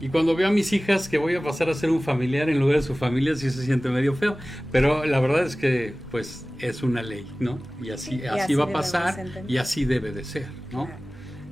Y cuando veo a mis hijas que voy a pasar a ser un familiar en lugar de su familia, sí se siente medio feo. Pero la verdad es que, pues, es una ley, ¿no? Y así, así, va a pasar y así debe de ser, ¿no?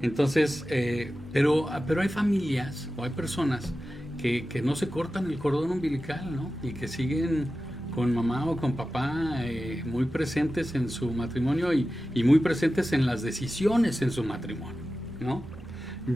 Entonces, eh, pero, pero hay familias o hay personas que, que no se cortan el cordón umbilical, ¿no? Y que siguen con mamá o con papá eh, muy presentes en su matrimonio y, y, muy presentes en las decisiones en su matrimonio, ¿no?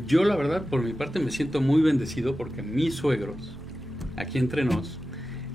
Yo la verdad, por mi parte, me siento muy bendecido porque mis suegros, aquí entre nos,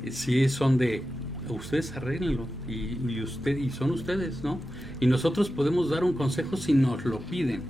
eh, sí son de, ustedes arreglenlo y, y, usted, y son ustedes, ¿no? Y nosotros podemos dar un consejo si nos lo piden.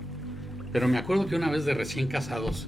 Pero me acuerdo que una vez de recién casados,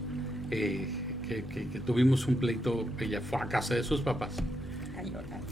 eh, que, que, que, tuvimos un pleito, ella fue a casa de sus papás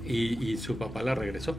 y, y su papá la regresó.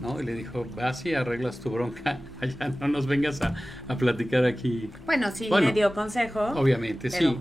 ¿no? Y le dijo, vas y arreglas tu bronca, allá no nos vengas a, a platicar aquí. Bueno, sí, bueno, me dio consejo. Obviamente, pero sí.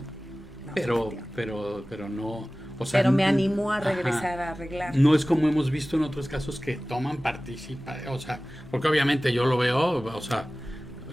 No pero, pero, pero no. O sea, pero me animó a regresar ajá, a arreglar. No es como hemos visto en otros casos que toman participa, o sea, porque obviamente yo lo veo, o sea,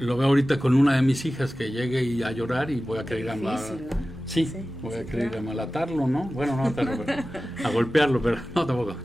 lo veo ahorita con una de mis hijas que llegue y a llorar y voy a querer difícil, a ¿no? sí, sí, voy sí, a querer claro. a malatarlo, ¿no? Bueno, no matarlo, pero a golpearlo, pero no tampoco.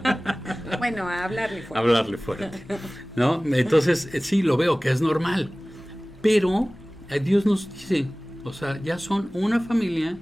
bueno, a hablarle fuerte. Hablarle fuerte. ¿No? Entonces, sí, lo veo que es normal. Pero Dios nos dice, o sea, ya son una familia,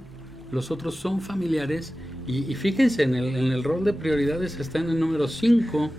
los otros son familiares, y, y fíjense, en el, en el rol de prioridades está en el número 5,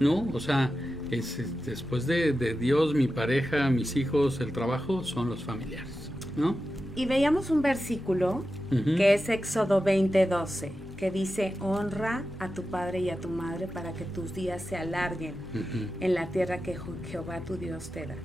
¿no? O sea, es, es, después de, de, Dios, mi pareja, mis hijos, el trabajo, son los familiares, ¿no? Y veíamos un versículo uh -huh. que es Éxodo 20, 12, que dice, honra a tu padre y a tu madre para que tus días se alarguen uh -huh. en la tierra que Jehová tu Dios te da.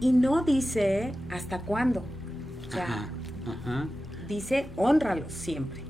Y no dice hasta cuándo. O sea, ajá, ajá. dice, honralos siempre.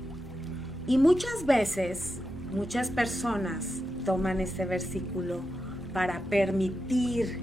Y muchas veces, muchas personas toman este versículo para permitir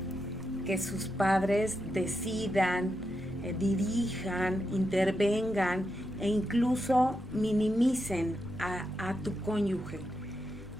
que sus padres decidan, eh, dirijan, intervengan e incluso minimicen a, a, tu cónyuge.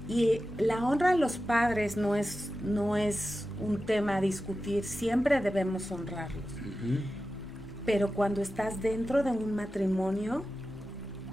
Y la honra a los padres no es, no es un tema a discutir, siempre debemos honrarlos. Uh -huh. Pero cuando estás dentro de un matrimonio,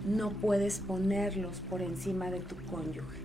no puedes ponerlos por encima de tu cónyuge.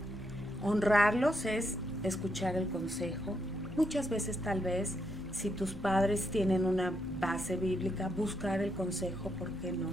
Honrarlos es escuchar el consejo. Muchas veces tal vez si tus padres tienen una base bíblica, buscar el consejo, ¿por qué no?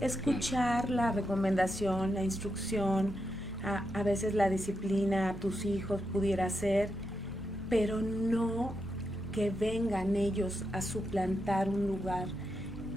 Escuchar la recomendación, la instrucción, a, a veces la disciplina a tus hijos pudiera ser, pero no que vengan ellos a suplantar un lugar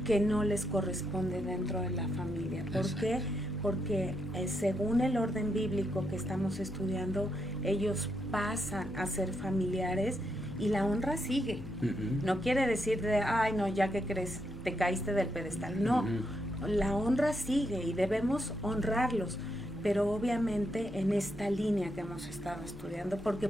que no les corresponde dentro de la familia. ¿Por qué? Porque eh, según el orden bíblico que estamos estudiando, ellos pasan a ser familiares y la honra sigue. Uh -huh. No quiere decir de, ay, no, ya que crees, te caíste del pedestal. No, uh -huh. la honra sigue y debemos honrarlos, pero obviamente en esta línea que hemos estado estudiando, porque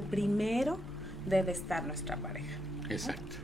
primero debe estar nuestra pareja. Exacto.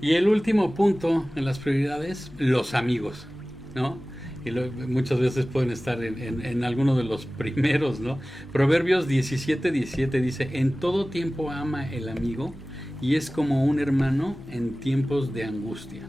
Y el último punto en las prioridades, los amigos, ¿no? Y lo, muchas veces pueden estar en, en, en, alguno de los primeros, ¿no? Proverbios 17, 17 dice, en todo tiempo ama el amigo y es como un hermano en tiempos de angustia.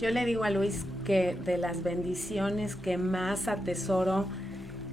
Yo le digo a Luis que de las bendiciones que más atesoro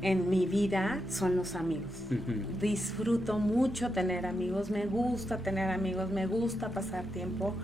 en mi vida son los amigos. Uh -huh. Disfruto mucho tener amigos, me gusta tener amigos, me gusta pasar tiempo,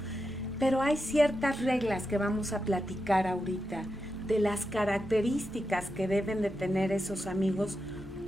pero hay ciertas reglas que vamos a platicar ahorita de las características que deben de tener esos amigos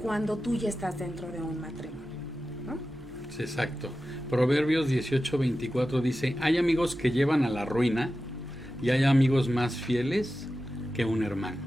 cuando tú ya estás dentro de un matrimonio. Sí, exacto. Proverbios 18:24 dice, hay amigos que llevan a la ruina y hay amigos más fieles que un hermano.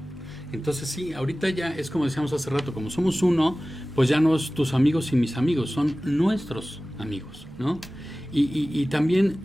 Entonces sí, ahorita ya es como decíamos hace rato, como somos uno, pues ya no es tus amigos y mis amigos, son nuestros amigos, ¿no? Y también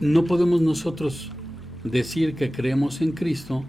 no podemos nosotros decir que creemos en Cristo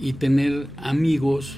y tener amigos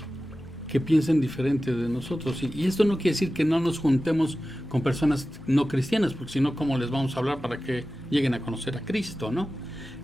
que piensen diferente de nosotros. Y, esto no quiere decir que no nos juntemos con personas no cristianas, porque si no, ¿cómo les vamos a hablar para que lleguen a conocer a Cristo, no?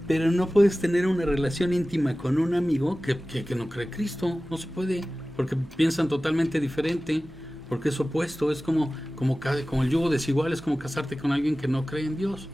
Pero no puedes tener una relación íntima con un amigo que, que, que no cree Cristo, no se puede, porque piensan totalmente diferente, porque es opuesto, es como, como, como el yugo desigual, es como casarte con alguien que no cree en Dios.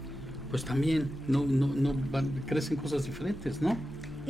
Pues también no, no, no van, crecen cosas diferentes, ¿no?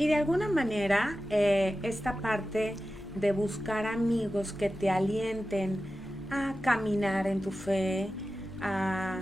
Y de alguna manera, eh, esta parte de buscar amigos que te alienten a caminar en tu fe, a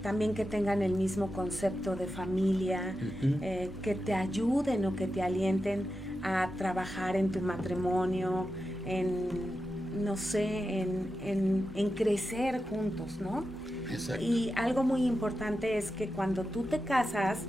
también que tengan el mismo concepto de familia, uh -huh. eh, que te ayuden o que te alienten a trabajar en tu matrimonio, en no sé, en, en, crecer juntos, ¿no? Exacto. Y algo muy importante es que cuando tú te casas,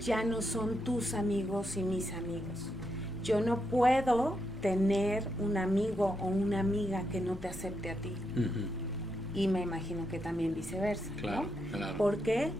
ya no son tus amigos y mis amigos. Yo no puedo tener un amigo o una amiga que no te acepte a ti. Y me imagino que también viceversa. Claro, claro. ¿Por qué?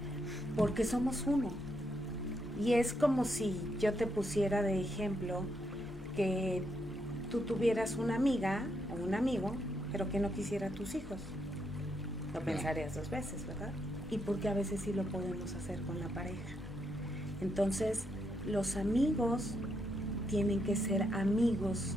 Porque somos uno. Y es como si yo te pusiera de ejemplo que tú tuvieras una amiga o un amigo, pero que no quisiera tus hijos. Lo pensarías dos veces, ¿verdad? Y porque a veces sí lo podemos hacer con la pareja. Entonces, los amigos tienen que ser amigos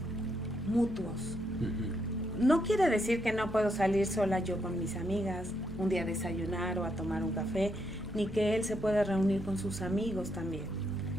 mutuos. No quiere decir que no puedo salir sola yo con mis amigas un día a desayunar o a tomar un café, ni que él se pueda reunir con sus amigos también.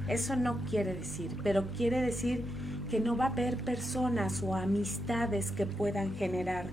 Eso no quiere decir, pero quiere decir que no va a haber personas o amistades que puedan generar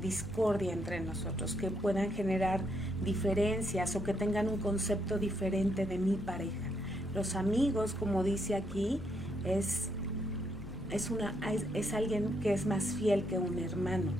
discordia entre nosotros, que puedan generar diferencias o que tengan un concepto diferente de mi pareja. Los amigos, como dice aquí, es, es, una, es, alguien que es más fiel que un hermano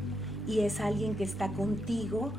y es alguien que está contigo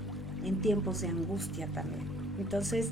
en tiempos de angustia también. Entonces,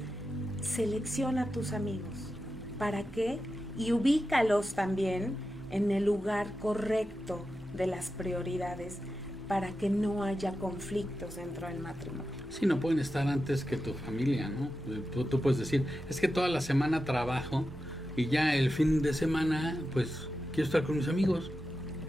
selecciona a tus amigos. ¿Para qué? Y ubícalos también en el lugar correcto de las prioridades para que no haya conflictos dentro del matrimonio. Sí, no pueden estar antes que tu familia, ¿no? Tú, puedes decir, es que toda la semana trabajo y ya el fin de semana, pues quiero estar con mis amigos,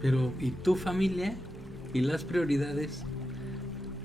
pero ¿y tu familia? ¿Y las prioridades?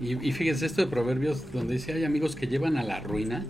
Y, fíjense esto de Proverbios, donde dice, hay amigos que llevan a la ruina.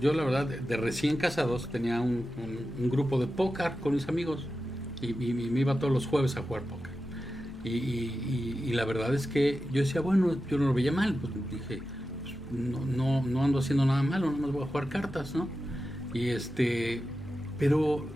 Yo la verdad, de recién casados, tenía un, grupo de póker con mis amigos y, y me iba todos los jueves a jugar póker. Y, la verdad es que yo decía, bueno, yo no lo veía mal, pues dije, no, no, no ando haciendo nada malo, más voy a jugar cartas, ¿no? Y este, pero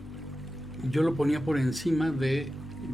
yo lo ponía por encima de,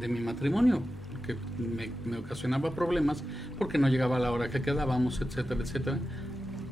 mi matrimonio, que me, ocasionaba problemas porque no llegaba a la hora que quedábamos, etcétera, etcétera.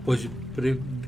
Pues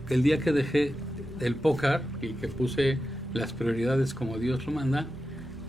el día que dejé el póker y que puse las prioridades como Dios lo manda,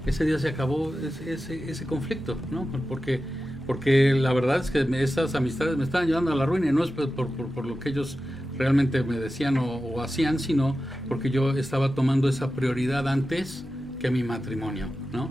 ese día se acabó ese, ese, conflicto, ¿no? Porque, porque la verdad es que esas amistades me estaban llevando a la ruina y no es por, por, por lo que ellos realmente me decían o, hacían, sino porque yo estaba tomando esa prioridad antes que mi matrimonio, ¿no?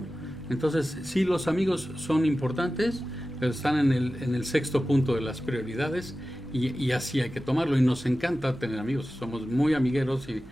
Entonces, sí, los amigos son importantes, pero están en el, en el sexto punto de las prioridades y, y, así hay que tomarlo. Y nos encanta tener amigos, somos muy amigueros y,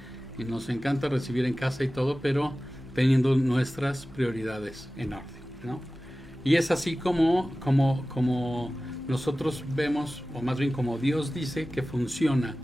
y nos encanta recibir en casa y todo, pero teniendo nuestras prioridades en orden, ¿no? Y es así como, como, como nosotros vemos, o más bien como Dios dice que funciona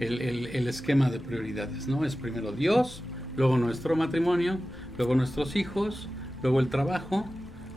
el, el, esquema de prioridades, ¿no? Es primero Dios, luego nuestro matrimonio, luego nuestros hijos, luego el trabajo,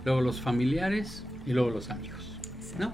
luego los familiares y luego los amigos, ¿no?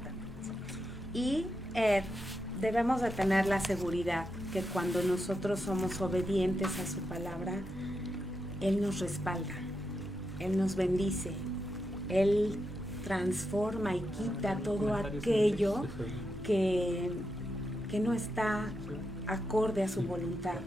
Y eh, debemos de tener la seguridad que cuando nosotros somos obedientes a su palabra, él nos respalda, Él nos bendice, Él transforma y quita todo aquello que, que no está acorde a su voluntad.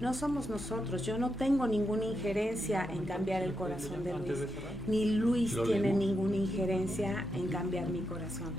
No somos nosotros, yo no tengo ninguna injerencia en cambiar el corazón de Luis, ni Luis tiene ninguna injerencia en cambiar mi corazón.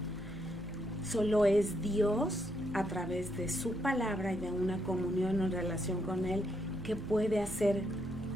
Solo es Dios a través de su palabra y de una comunión en relación con Él que puede hacer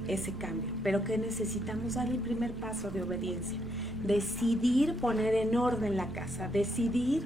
ese cambio, pero que necesitamos dar el primer paso de obediencia, decidir poner en orden la casa, decidir,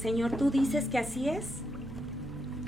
Señor, tú dices que así es,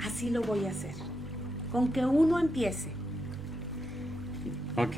así lo voy a hacer, con que uno empiece. Ok,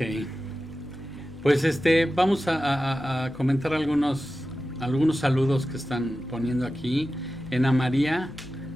pues este, vamos a, comentar algunos, algunos saludos que están poniendo aquí. En María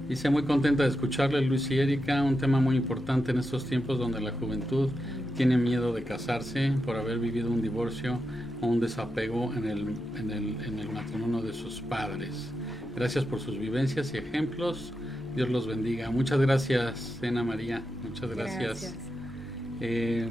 Dice, muy contenta de escucharle, Luis y Erika, un tema muy importante en estos tiempos donde la juventud tiene miedo de casarse por haber vivido un divorcio o un desapego en el, en el, en el matrimonio de sus padres. Gracias por sus vivencias y ejemplos. Dios los bendiga. Muchas gracias, Ena María. Muchas gracias. Eh,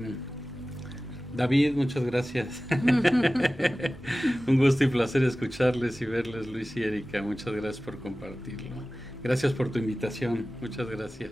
David, muchas gracias. Un gusto y placer escucharles y verles, Luis y Erika. Muchas gracias por compartirlo. Gracias por tu invitación. Muchas gracias.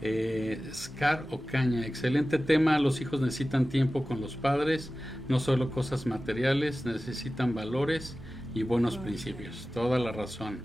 Eh, Scar Ocaña, excelente tema. Los hijos necesitan tiempo con los padres, no solo cosas materiales, necesitan valores y buenos principios. Toda la razón.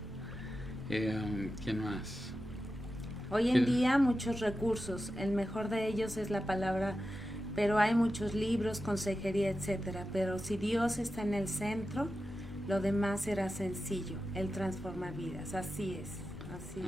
Eh, ¿Quién más? Hoy en día muchos recursos, el mejor de ellos es la palabra, pero hay muchos libros, consejería, etcétera. Pero si Dios está en el centro, lo demás será sencillo. Él transforma vidas. Así es. Así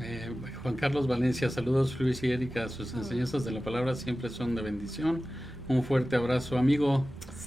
eh, Juan Carlos Valencia, saludos Luis y Erika. Sus enseñanzas de la palabra siempre son de bendición. Un fuerte abrazo, amigo.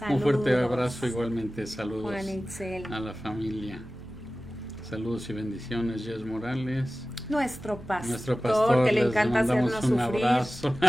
Un fuerte abrazo igualmente. Saludos a la familia. Saludos y bendiciones, Jess Morales. Nuestro pastor, Nuestro pastor que le encanta hacernos sufrir. Abrazo.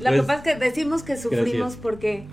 Lo que pues, pasa es que decimos que sufrimos porque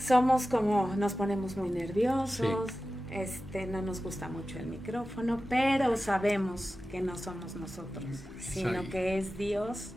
somos como, nos ponemos muy nerviosos, este, no nos gusta mucho el micrófono, pero sabemos que no somos nosotros, sino que es Dios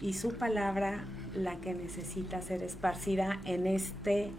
y su palabra la que necesita ser esparcida en este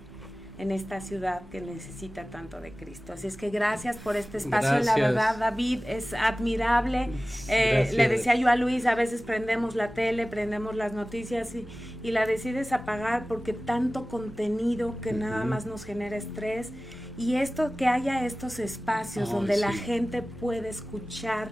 en esta ciudad que necesita tanto de Cristo. Así es que gracias por este espacio, la verdad David es admirable. Eh, le decía yo a Luis, a veces prendemos la tele, prendemos las noticias y, y la decides apagar porque tanto contenido que nada más nos genera estrés. Y esto, que haya estos espacios donde la gente puede escuchar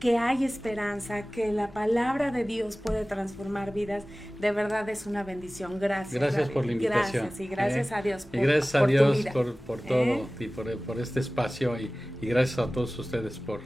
que hay esperanza, que la palabra de Dios puede transformar vidas, de verdad es una bendición. Gracias. Gracias por la invitación. Gracias y gracias a Dios. Por, y gracias a Dios por, todo ¿Eh? y por, este espacio y, gracias a todos ustedes por,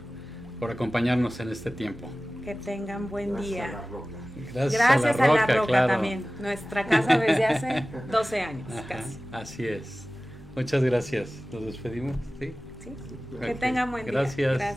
por acompañarnos en este tiempo. Que tengan buen día. Gracias, a la Roca, también, nuestra casa desde hace 12 años casi. Así es. Muchas gracias. Nos despedimos. Sí. Que tengan buen día. Gracias.